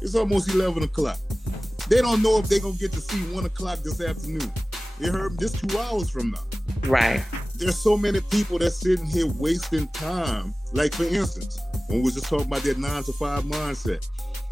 It's almost 11 o'clock. They don't know if they're going to get to see one o'clock this afternoon. You heard this two hours from now. Right. There's so many people that's sitting here wasting time. Like for instance, when we was just talking about that nine to five mindset,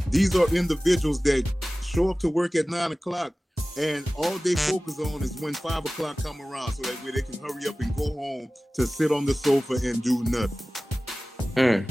these are individuals that show up to work at nine o'clock and all they focus on is when five o'clock come around so that way they can hurry up and go home to sit on the sofa and do nothing. Mm.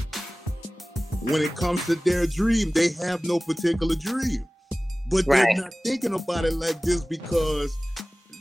When it comes to their dream, they have no particular dream. But right. they're not thinking about it like this because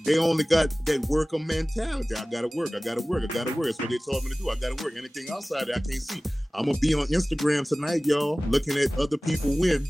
they only got that worker mentality. I gotta work, I gotta work, I gotta work. That's what they told me to do. I gotta work. Anything outside I can't see. I'm gonna be on Instagram tonight, y'all, looking at other people win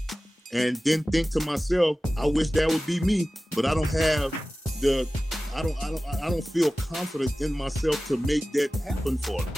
and then think to myself, I wish that would be me, but I don't have the I don't, I don't, I don't feel confident in myself to make that happen for them.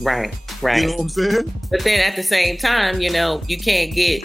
Right, right. You know what I'm saying? But then at the same time, you know, you can't get.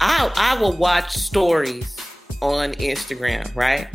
I I will watch stories on Instagram, right?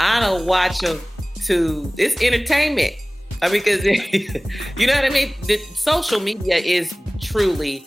I don't watch them to. It's entertainment. I mean, because you know what I mean. The social media is truly.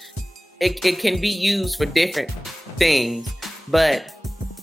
It, it can be used for different things, but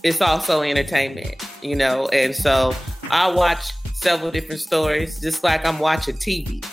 it's also entertainment, you know. And so I watch several different stories, just like I'm watching TV.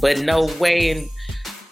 But no way in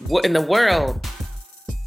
what in the world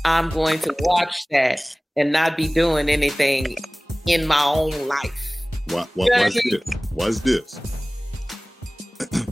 I'm going to watch that and not be doing anything in my own life. What, what, you know what's this? What's this?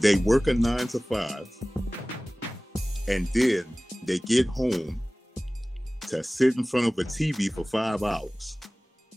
they work a nine to five, and then they get home to sit in front of a TV for five hours.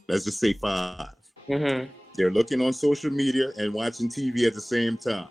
Let's just say 5 mm-hmm. They're looking on social media and watching TV at the same time.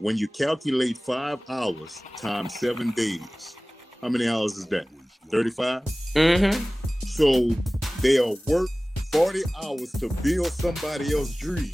When you calculate five hours times seven days, how many hours is that? 35? Mm-hmm. So they'll work 40 hours to build somebody else's dream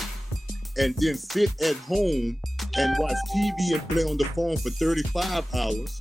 and then sit at home and watch TV and play on the phone for 35 hours.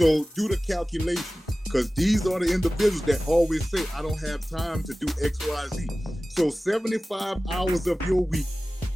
So do the calculations because these are the individuals that always say, I don't have time to do X, Y, Z. So 75 hours of your week,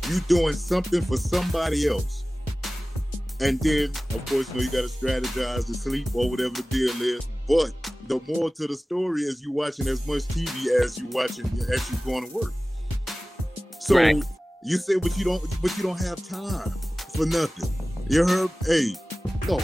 you doing something for somebody else. And then, of course, you know, you got to strategize to sleep or whatever the deal is. But the more to the story is you watching as much TV as you watching as you going to work. So right. you say, but you don't, but you don't have time for nothing. You heard? Hey, no,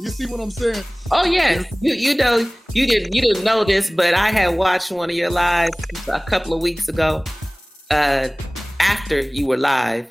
you see what I'm saying? Oh yeah, you you know you didn't you didn't know this, but I had watched one of your lives a couple of weeks ago, uh, after you were live,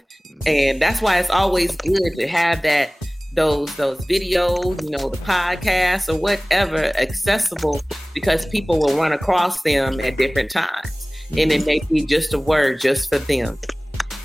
and that's why it's always good to have that those those videos, you know, the podcast or whatever accessible because people will run across them at different times, and it may be just a word just for them.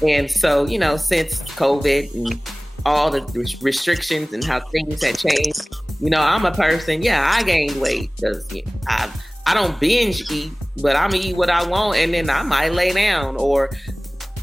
And so, you know, since COVID and all the restrictions and how things had changed. You know, I'm a person. Yeah, I gained weight because you know, I I don't binge eat, but I'm gonna eat what I want, and then I might lay down. Or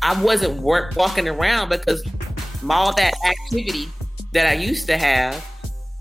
I wasn't work walking around because all that activity that I used to have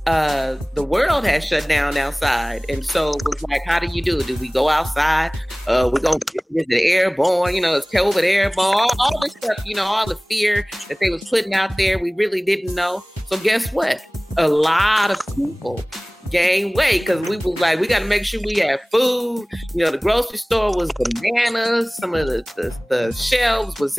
uh, the world has shut down outside. And so it was like, how do you do? Do we go outside? Uh, we're going to get the airborne, you know, it's COVID airborne, all, all this stuff, you know, all the fear that they was putting out there. We really didn't know. So guess what? A lot of people gained weight because we was like, we got to make sure we have food. You know, the grocery store was bananas. Some of the, the, the shelves was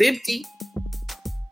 empty.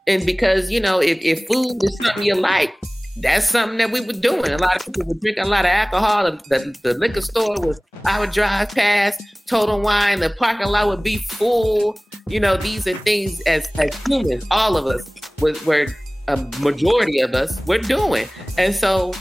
And because, you know, if, if food is something you like, that's something that we were doing. A lot of people were drinking a lot of alcohol. The, the, the liquor store was I would drive past Total Wine. The parking lot would be full. You know, these are things as as humans, all of us was were a majority of us were doing. And so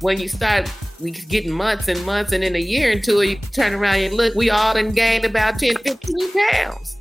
when you start we getting months and months and in a year into it, you turn around and look, we all done gained about 10, 15 pounds.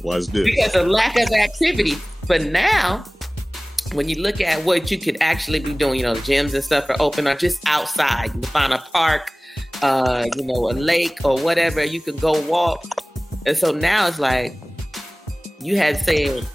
Why's this? Because of lack of activity. But now when you look at what you could actually be doing, you know, the gyms and stuff are open or just outside. You can find a park, uh, you know, a lake or whatever, you can go walk. And so now it's like you had said,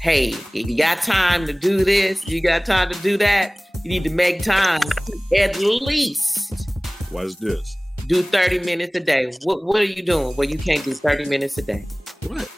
hey, you got time to do this, you got time to do that, you need to make time at least. What's this? Do 30 minutes a day. What what are you doing? Well, you can't do 30 minutes a day. Right.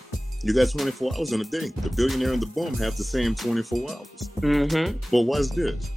You got 24 hours in a day. The billionaire and the bum have the same 24 hours. Mm-hmm. But what's this?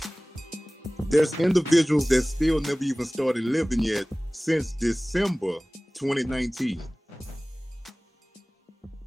There's individuals that still never even started living yet since December 2019.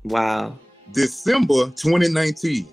Wow. December 2019.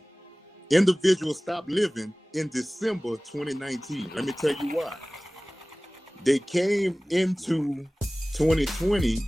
Individuals stopped living in December 2019. Let me tell you why. They came into 2020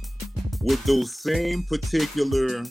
with those same particular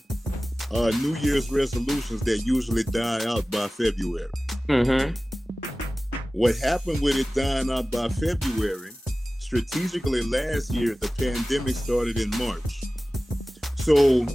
uh, New Year's resolutions that usually die out by February. Mm-hmm. What happened with it dying out by February? Strategically, last year the pandemic started in March. So,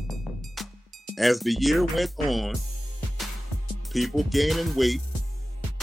as the year went on, people gaining weight,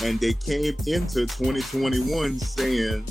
and they came into 2021 saying,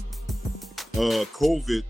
uh, "COVID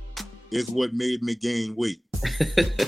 is what made me gain weight."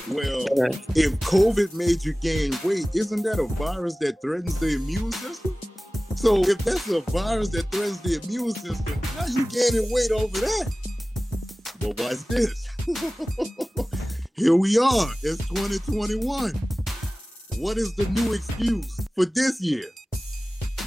Well, if COVID made you gain weight, isn't that a virus that threatens the immune system? So if that's a virus that threatens the immune system, how you gaining weight over that? But watch this. Here we are. It's 2021. What is the new excuse for this year?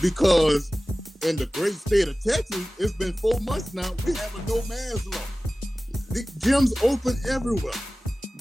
Because in the great state of Texas, it's been four months now. We have a no mask law. The gyms open everywhere.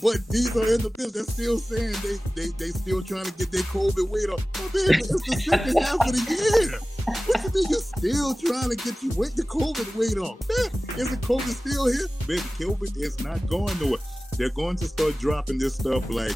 But these are in the business. They're still saying they they they still trying to get their COVID weight up. Oh, man, it's the second half of the year. What you mean you're still trying to get you weight the COVID weight off? Man, isn't COVID still here? Baby, COVID is not going nowhere. They're going to start dropping this stuff like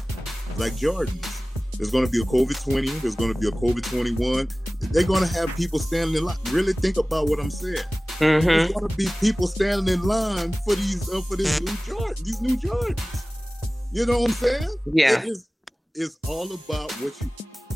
like Jordans. There's going to be a COVID 20. There's going to be a COVID 21. They're going to have people standing in line. Really think about what I'm saying. Mm-hmm. There's going to be people standing in line for these uh, for this new Jordan, these new Jordans. You know what I'm saying? Yeah. It is, it's all about what you.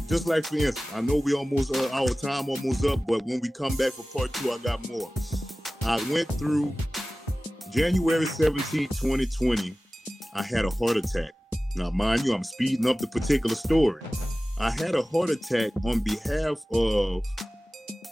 Just like for instance, I know we almost uh, our time almost up, but when we come back for part two, I got more. I went through January 17, 2020. I had a heart attack. Now, mind you, I'm speeding up the particular story. I had a heart attack on behalf of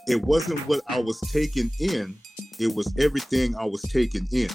it wasn't what I was taking in, it was everything I was taking in.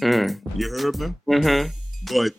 Mm. You heard me? Mm-hmm. But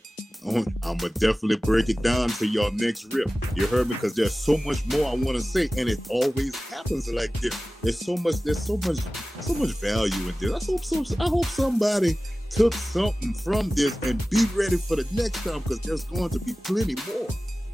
I'm gonna definitely break it down to y'all next rip. You heard me? Because there's so much more I want to say, and it always happens like this. There's so much. There's so much. So much value in this. I hope so. I hope somebody took something from this and be ready for the next time because there's going to be plenty more.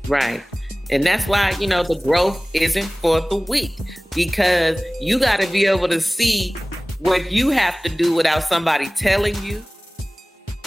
Right. And that's why, you know, the growth isn't for the weak because you got to be able to see what you have to do without somebody telling you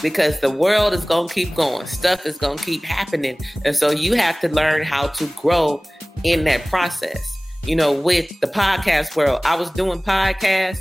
because the world is going to keep going. Stuff is going to keep happening. And so you have to learn how to grow in that process. You know, with the podcast world, I was doing podcasts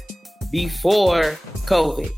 before COVID.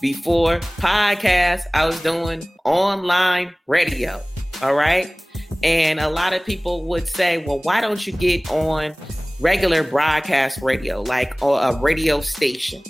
Before podcasts, I was doing online radio. All right. And a lot of people would say, well, why don't you get on regular broadcast radio, like a radio station?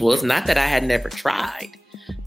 Well, it's not that I had never tried,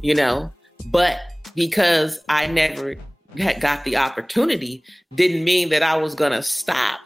you know, but because I never had got the opportunity didn't mean that I was going to stop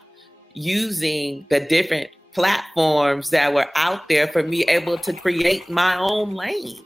using the different platforms that were out there for me able to create my own lane.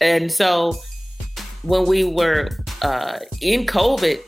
And so when we were uh, in COVID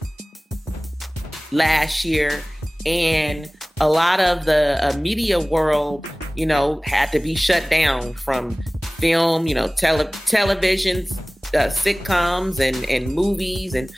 last year, and a lot of the uh, media world, you know, had to be shut down from film, you know, tele- televisions, uh, sitcoms, and and movies, and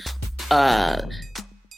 uh,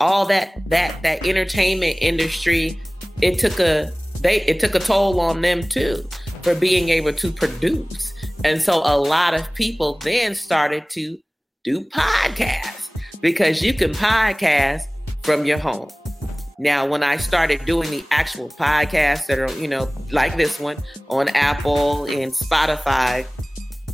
all that that that entertainment industry. It took a they it took a toll on them too for being able to produce. And so a lot of people then started to do podcasts because you can podcast from your home. Now, when I started doing the actual podcasts that are, you know, like this one on Apple and Spotify,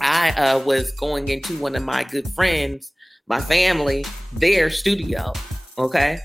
I uh, was going into one of my good friends, my family, their studio. Okay.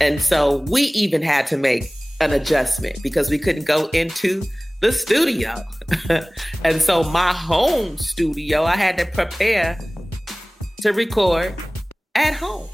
And so we even had to make an adjustment because we couldn't go into the studio. and so my home studio, I had to prepare to record at home.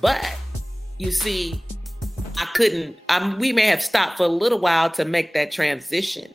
But you see, I couldn't, I, we may have stopped for a little while to make that transition,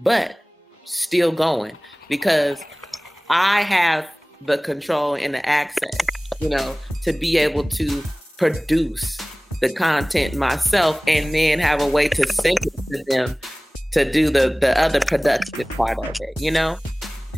but still going because I have the control and the access, you know, to be able to produce the content myself and then have a way to sync it to them to do the the other productive part of it, you know?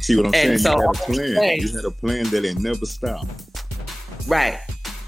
See what I'm and saying? So, you had a plan. Saying, you had a plan that it never stopped. Right.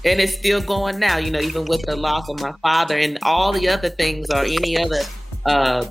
And it's still going now, you know, even with the loss of my father and all the other things or any other uh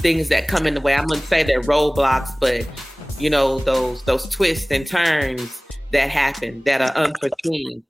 things that come in the way. I'm gonna say they're roadblocks, but you know, those those twists and turns that happen that are unforeseen.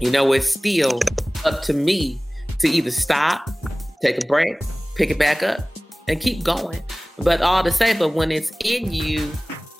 You know, it's still up to me to either stop, take a break, pick it back up, and keep going. But all to say, but when it's in you,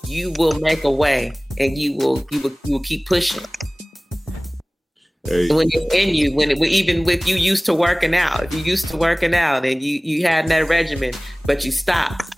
you will make a way and you will you will you will keep pushing. Hey. When it's in you, when it, even with you used to working out, if you used to working out and you you had that regimen, but you stopped,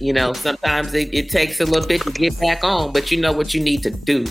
You know, sometimes it, it takes a little bit to get back on, but you know what you need to do.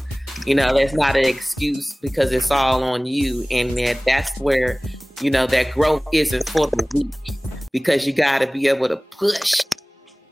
You know, that's not an excuse because it's all on you. And that that's where, you know, that growth isn't for the weak because you got to be able to push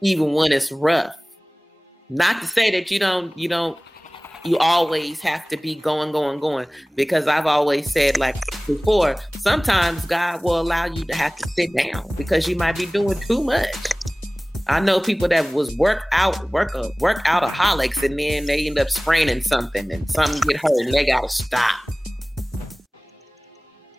even when it's rough. Not to say that you don't, you don't, you always have to be going, going, going. Because I've always said, like before, sometimes God will allow you to have to sit down because you might be doing too much. I know people that was work out, work a work outaholics, and then they end up spraining something and something get hurt and they gotta stop.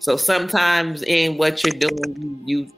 So sometimes in what you're doing, you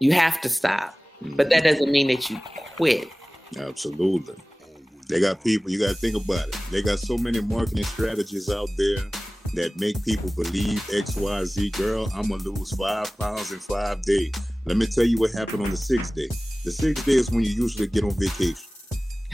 you have to stop. But that mm-hmm. doesn't mean that you quit. Absolutely. They got people, you got to think about it. They got so many marketing strategies out there that make people believe XYZ, girl, I'm going to lose five pounds in five days. Let me tell you what happened on the sixth day. The sixth day is when you usually get on vacation.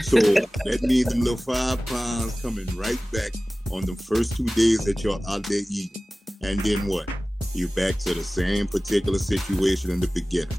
So that means them little five pounds coming right back on the first two days that you're out there eating. And then what? You're back to the same particular situation in the beginning.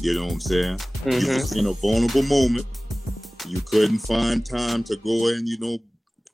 You know what I'm saying? Mm-hmm. You was in a vulnerable moment. You couldn't find time to go and, you know,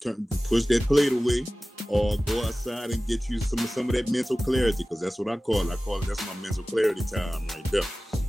turn, push that plate away or go outside and get you some some of that mental clarity because that's what I call it. I call it that's my mental clarity time right there.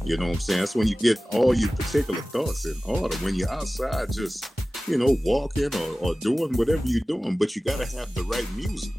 You know what I'm saying? That's when you get all your particular thoughts in order. When you're outside, just you know, walking or, or doing whatever you're doing, but you got to have the right music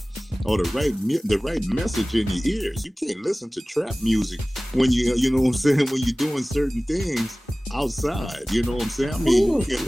or the right the right message in your ears. You can't listen to trap music when you you know what I'm saying when you're doing certain things outside. You know what I'm saying? I mean, Ooh, you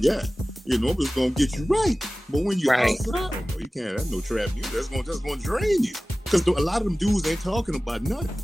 yeah, you know it's gonna get you right. But when you're right. outside, oh no, you can't have no trap music. That's gonna just gonna drain you because a lot of them dudes ain't talking about nothing.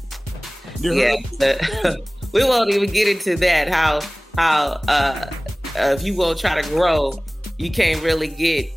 You yeah, we won't even get into that. How how uh, uh, if you will try to grow, you can't really get.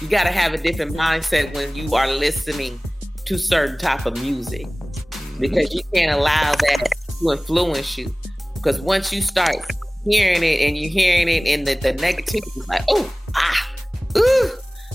You got to have a different mindset when you are listening to certain type of music mm-hmm. because you can't allow that to influence you. Because once you start hearing it and you're hearing it and the, the negativity is like, oh, ah, ooh,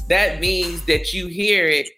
that means that you hear it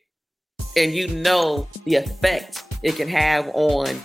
and you know the effect it can have on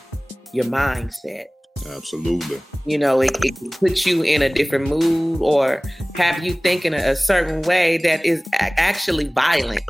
your mindset. Absolutely. You know, it, it put you in a different mood or have you thinking a certain way that is actually violent.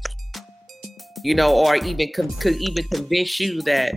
You know, or even com- could even convince you that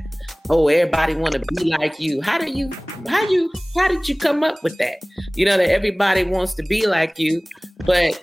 oh, everybody want to be like you. How do you? How you? How did you come up with that? You know that everybody wants to be like you, but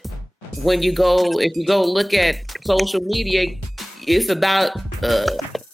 when you go, if you go look at social media, it's about uh,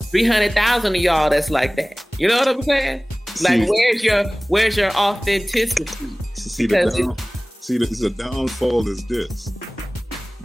three hundred thousand of y'all that's like that. You know what I'm saying? Like, see, where's your where's your authenticity? See the down, see the, the downfall is this: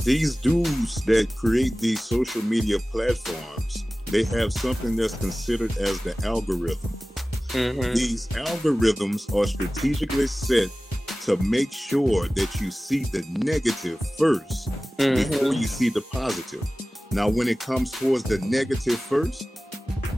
these dudes that create these social media platforms, they have something that's considered as the algorithm. Mm-hmm. These algorithms are strategically set to make sure that you see the negative 1st mm-hmm. before you see the positive. Now, when it comes towards the negative first,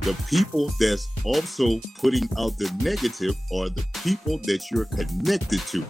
the people that's also putting out the negative are the people that you're connected to.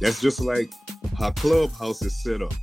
That's just like how Clubhouse is set up.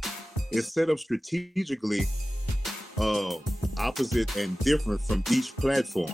It's set up strategically uh, opposite and different from each platform.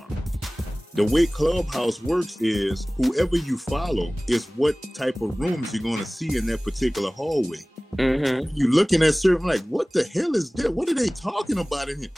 The way Clubhouse works is whoever you follow is what type of rooms you're going to see in that particular hallway. Mm-hmm. You're looking at certain like, what the hell is that? What are they talking about in here?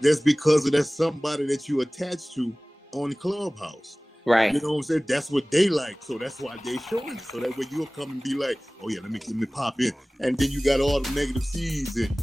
That's because of that somebody that you attach to on Clubhouse. Right. You know what I'm saying? That's what they like. So that's why they showing it. So that way you'll come and be like, oh yeah, let me let me pop in. And then you got all the negative seeds and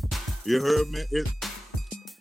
you heard me? It,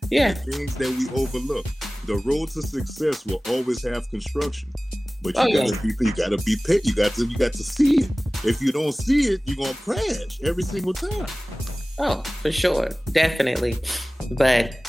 yeah. Things that we overlook. The road to success will always have construction. But you oh, gotta yeah. be you gotta be paid. You got to you got to see it. If you don't see it, you're gonna crash every single time. Oh, for sure. Definitely. But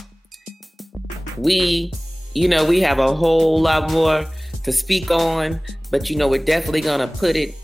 we, you know, we have a whole lot more to speak on, but you know, we're definitely gonna put it,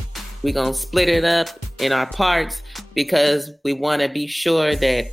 we're gonna split it up in our parts because we want to be sure that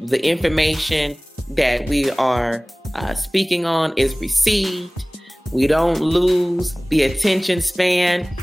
the information that we are uh, speaking on is received. We don't lose the attention span.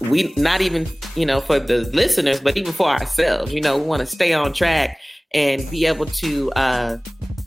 We not even, you know, for the listeners, but even for ourselves. You know, we want to stay on track and be able to uh,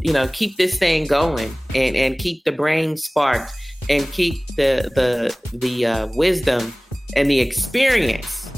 you know keep this thing going and and keep the brain sparked and keep the the the uh, wisdom and the experience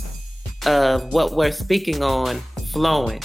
of what we're speaking on flowing.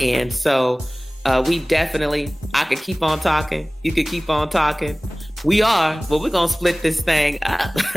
And so uh, we definitely, I could keep on talking. You could keep on talking. We are, but we're to split this thing up.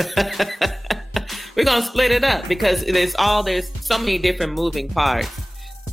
we're to split it up because there's all, there's so many different moving parts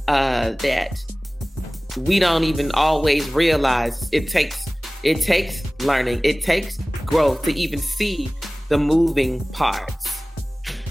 uh, that we don't even always realize it takes it takes learning it takes growth to even see the moving parts.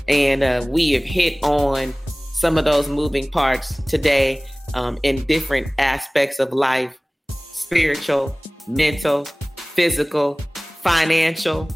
And uh, we have hit on some of those moving parts today um, in different aspects of life spiritual mental physical financial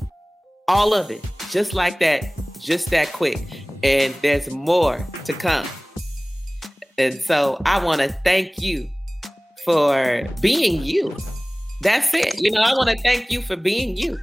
all of it. Just like that just that quick. And there's more to come. And so i want to thank you for being you. That's it. You know, I want to thank you for being you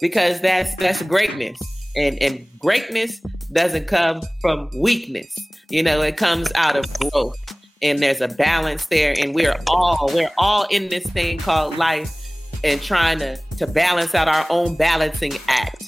because that's that's greatness. And and greatness doesn't come from weakness. You know, it comes out of growth. And there's a balance there and we're all we're all in this thing called life and trying to to balance out our own balancing act.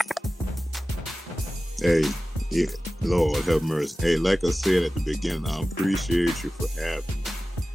Hey, yeah, Lord have mercy. Hey, like I said at the beginning, I appreciate you for having me.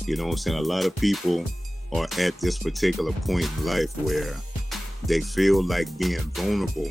You know what I'm saying? A lot of people are at this particular point in life where they feel like being vulnerable.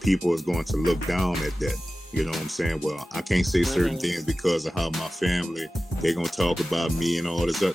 People is going to look down at that. You know what I'm saying? Well, I can't say certain mm-hmm. things because of how my family, they're going to talk about me and all this stuff.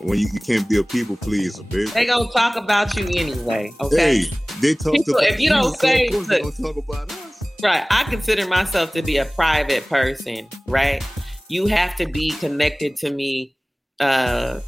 When you, you can't be a people pleaser, baby. They gonna talk about you anyway. Okay. Hey, they talk People, about if you don't say- course they gonna talk about us. Right. I consider myself to be a private person, right? You have to be connected to me uh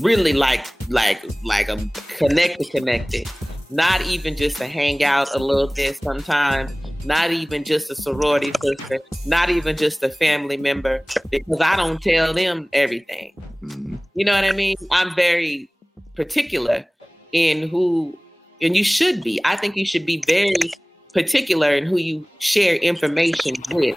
really like like like a connected connected. Not even just to hang out a little bit sometimes, not even just a sorority sister, not even just a family member, because I don't tell them everything. Mhm. You know what I mean? I'm very particular in who, and you should be. I think you should be very particular in who you share information with,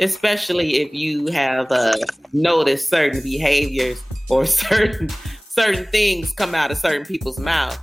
especially if you have uh, noticed certain behaviors or certain certain things come out of certain people's mouth,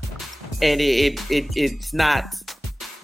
and it, it, it it's not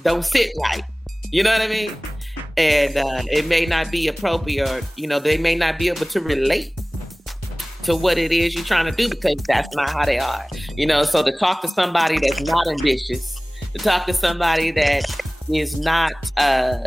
don't sit right. You know what I mean? And uh, it may not be appropriate, or you know, they may not be able to relate to what it is you're trying to do because that's not how they are. You know, so to talk to somebody that's not ambitious, to talk to somebody that is not uh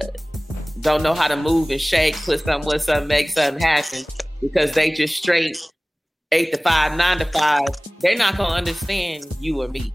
don't know how to move and shake, put something with something, make something happen because they just straight eight to five, nine to five, they're not gonna understand you or me.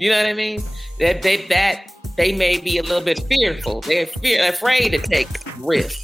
You know what I mean? That they that they may be a little bit fearful. They're fear afraid to take risks.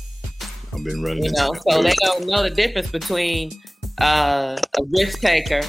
I've been running You know, so they don't know the difference between uh, a risk taker,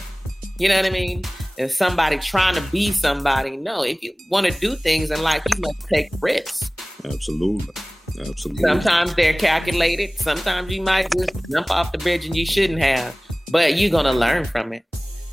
you know what I mean, and somebody trying to be somebody. No, if you want to do things in life, you must take risks. Absolutely. Absolutely. Sometimes they're calculated. Sometimes you might just jump off the bridge and you shouldn't have, but you're gonna learn from it.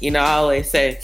You know, I always say,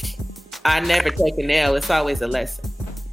I never take an L. It's always a lesson,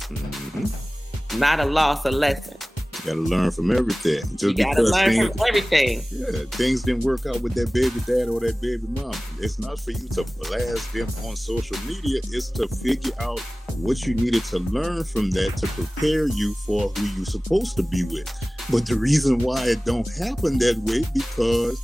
Mhm. not a loss, a lesson. Gotta learn from everything. Just You gotta learn things, from everything. yeah, things didn't work out with that baby dad or that baby mom. It's not for you to blast them on social media. It's to figure out what you needed to learn from that to prepare you for who you're supposed to be with. But the reason why it don't happen that way because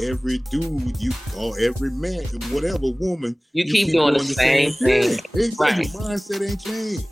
every dude you or every man, whatever woman, You, keep, doing, the same thing. Yeah, exactly. Right. Mindset ain't changed.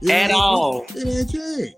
You know At mean? all. It ain't changed.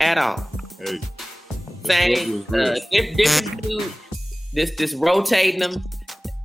At all. Hey. Same, uh, if different dudes, this this rotating them,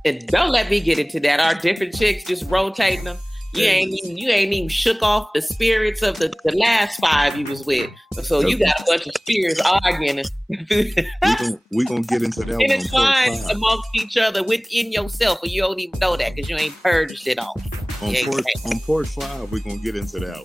and don't let me get into that. Our different chicks just rotating them. You ain't even you ain't even shook off the spirits of the, the last five you was with. So you got a bunch of spirits arguing, and we gonna, we gonna get into that one. it's fine amongst each other within yourself, but you don't even know that because you ain't purged it all. On port, on port five, we're gonna get into that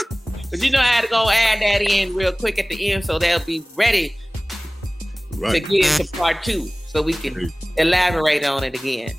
one. but you know I had to go add that in real quick at the end so they'll be ready to get into part two so we can elaborate on it again.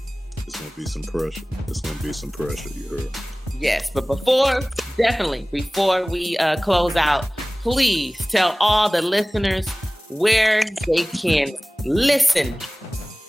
it's gonna be some pressure. It's gonna be some pressure. You heard? Yes, but before, definitely, before we uh, close out, please tell all the listeners where they can listen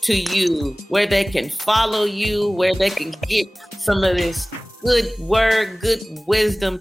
to you, where they can follow you, where they can get some of this good word, good wisdom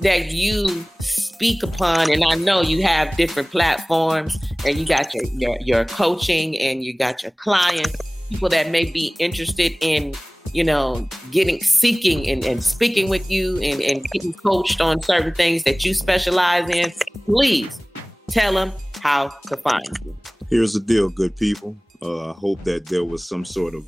that you speak upon, and I know you have different platforms, and you got your your, your coaching, and you got your clients, people that may be interested in you know, getting seeking and, and speaking with you and, and getting coached on certain things that you specialize in, please tell them how to find you. Here's the deal, good people. Uh, I hope that there was some sort of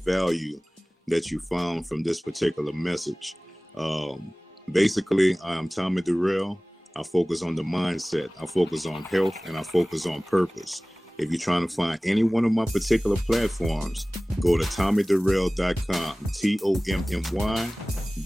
value that you found from this particular message. Um, basically, I'm Tommy Dural. I focus on the mindset, I focus on health, and I focus on purpose. If you're trying to find any one of my particular platforms, go to tommydural.com, T O M M Y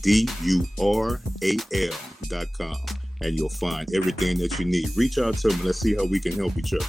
D U R A L.com, and you'll find everything that you need. Reach out to me. Let's see how we can help each other.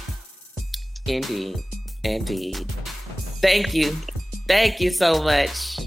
Indeed. Indeed. Thank you. Thank you so much.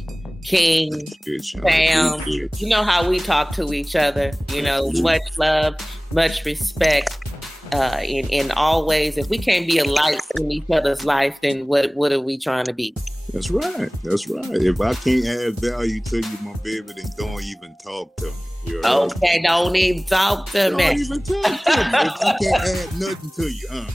King, Sam. You know how we talk to each other. You know, much love, much respect uh, in in all ways. If we can't be a light in each other's life, then what what are we trying to be? That's right. That's right. If I can't add value to you, my baby, then don't even talk to me. you okay, don't even talk to don't me. Don't even talk to me. if I can't add nothing to you, uh,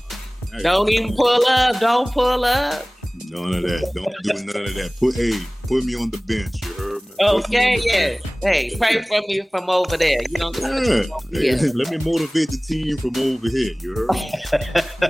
hey. don't even pull up. Don't pull up. None of that. Don't do none of that. Put hey, put me on the bench. You heard me. Okay, yeah. Hey, pray for me from over there. You know. Yeah. yeah. Let me motivate the team from over here. You heard?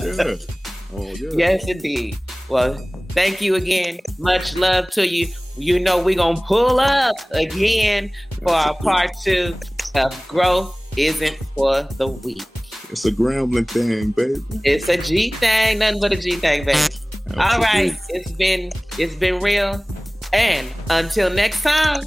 yeah. Oh yeah. Yes, indeed. Well, thank you again. Much love to you. You know we're gonna pull up again for our part two of growth isn't for the weak. It's a Grambling thing, baby. It's a G thing, nothing but a G thing, baby. All right, it's been it's been real, and until next time,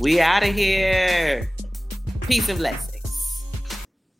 we out of here. Peace and blessings.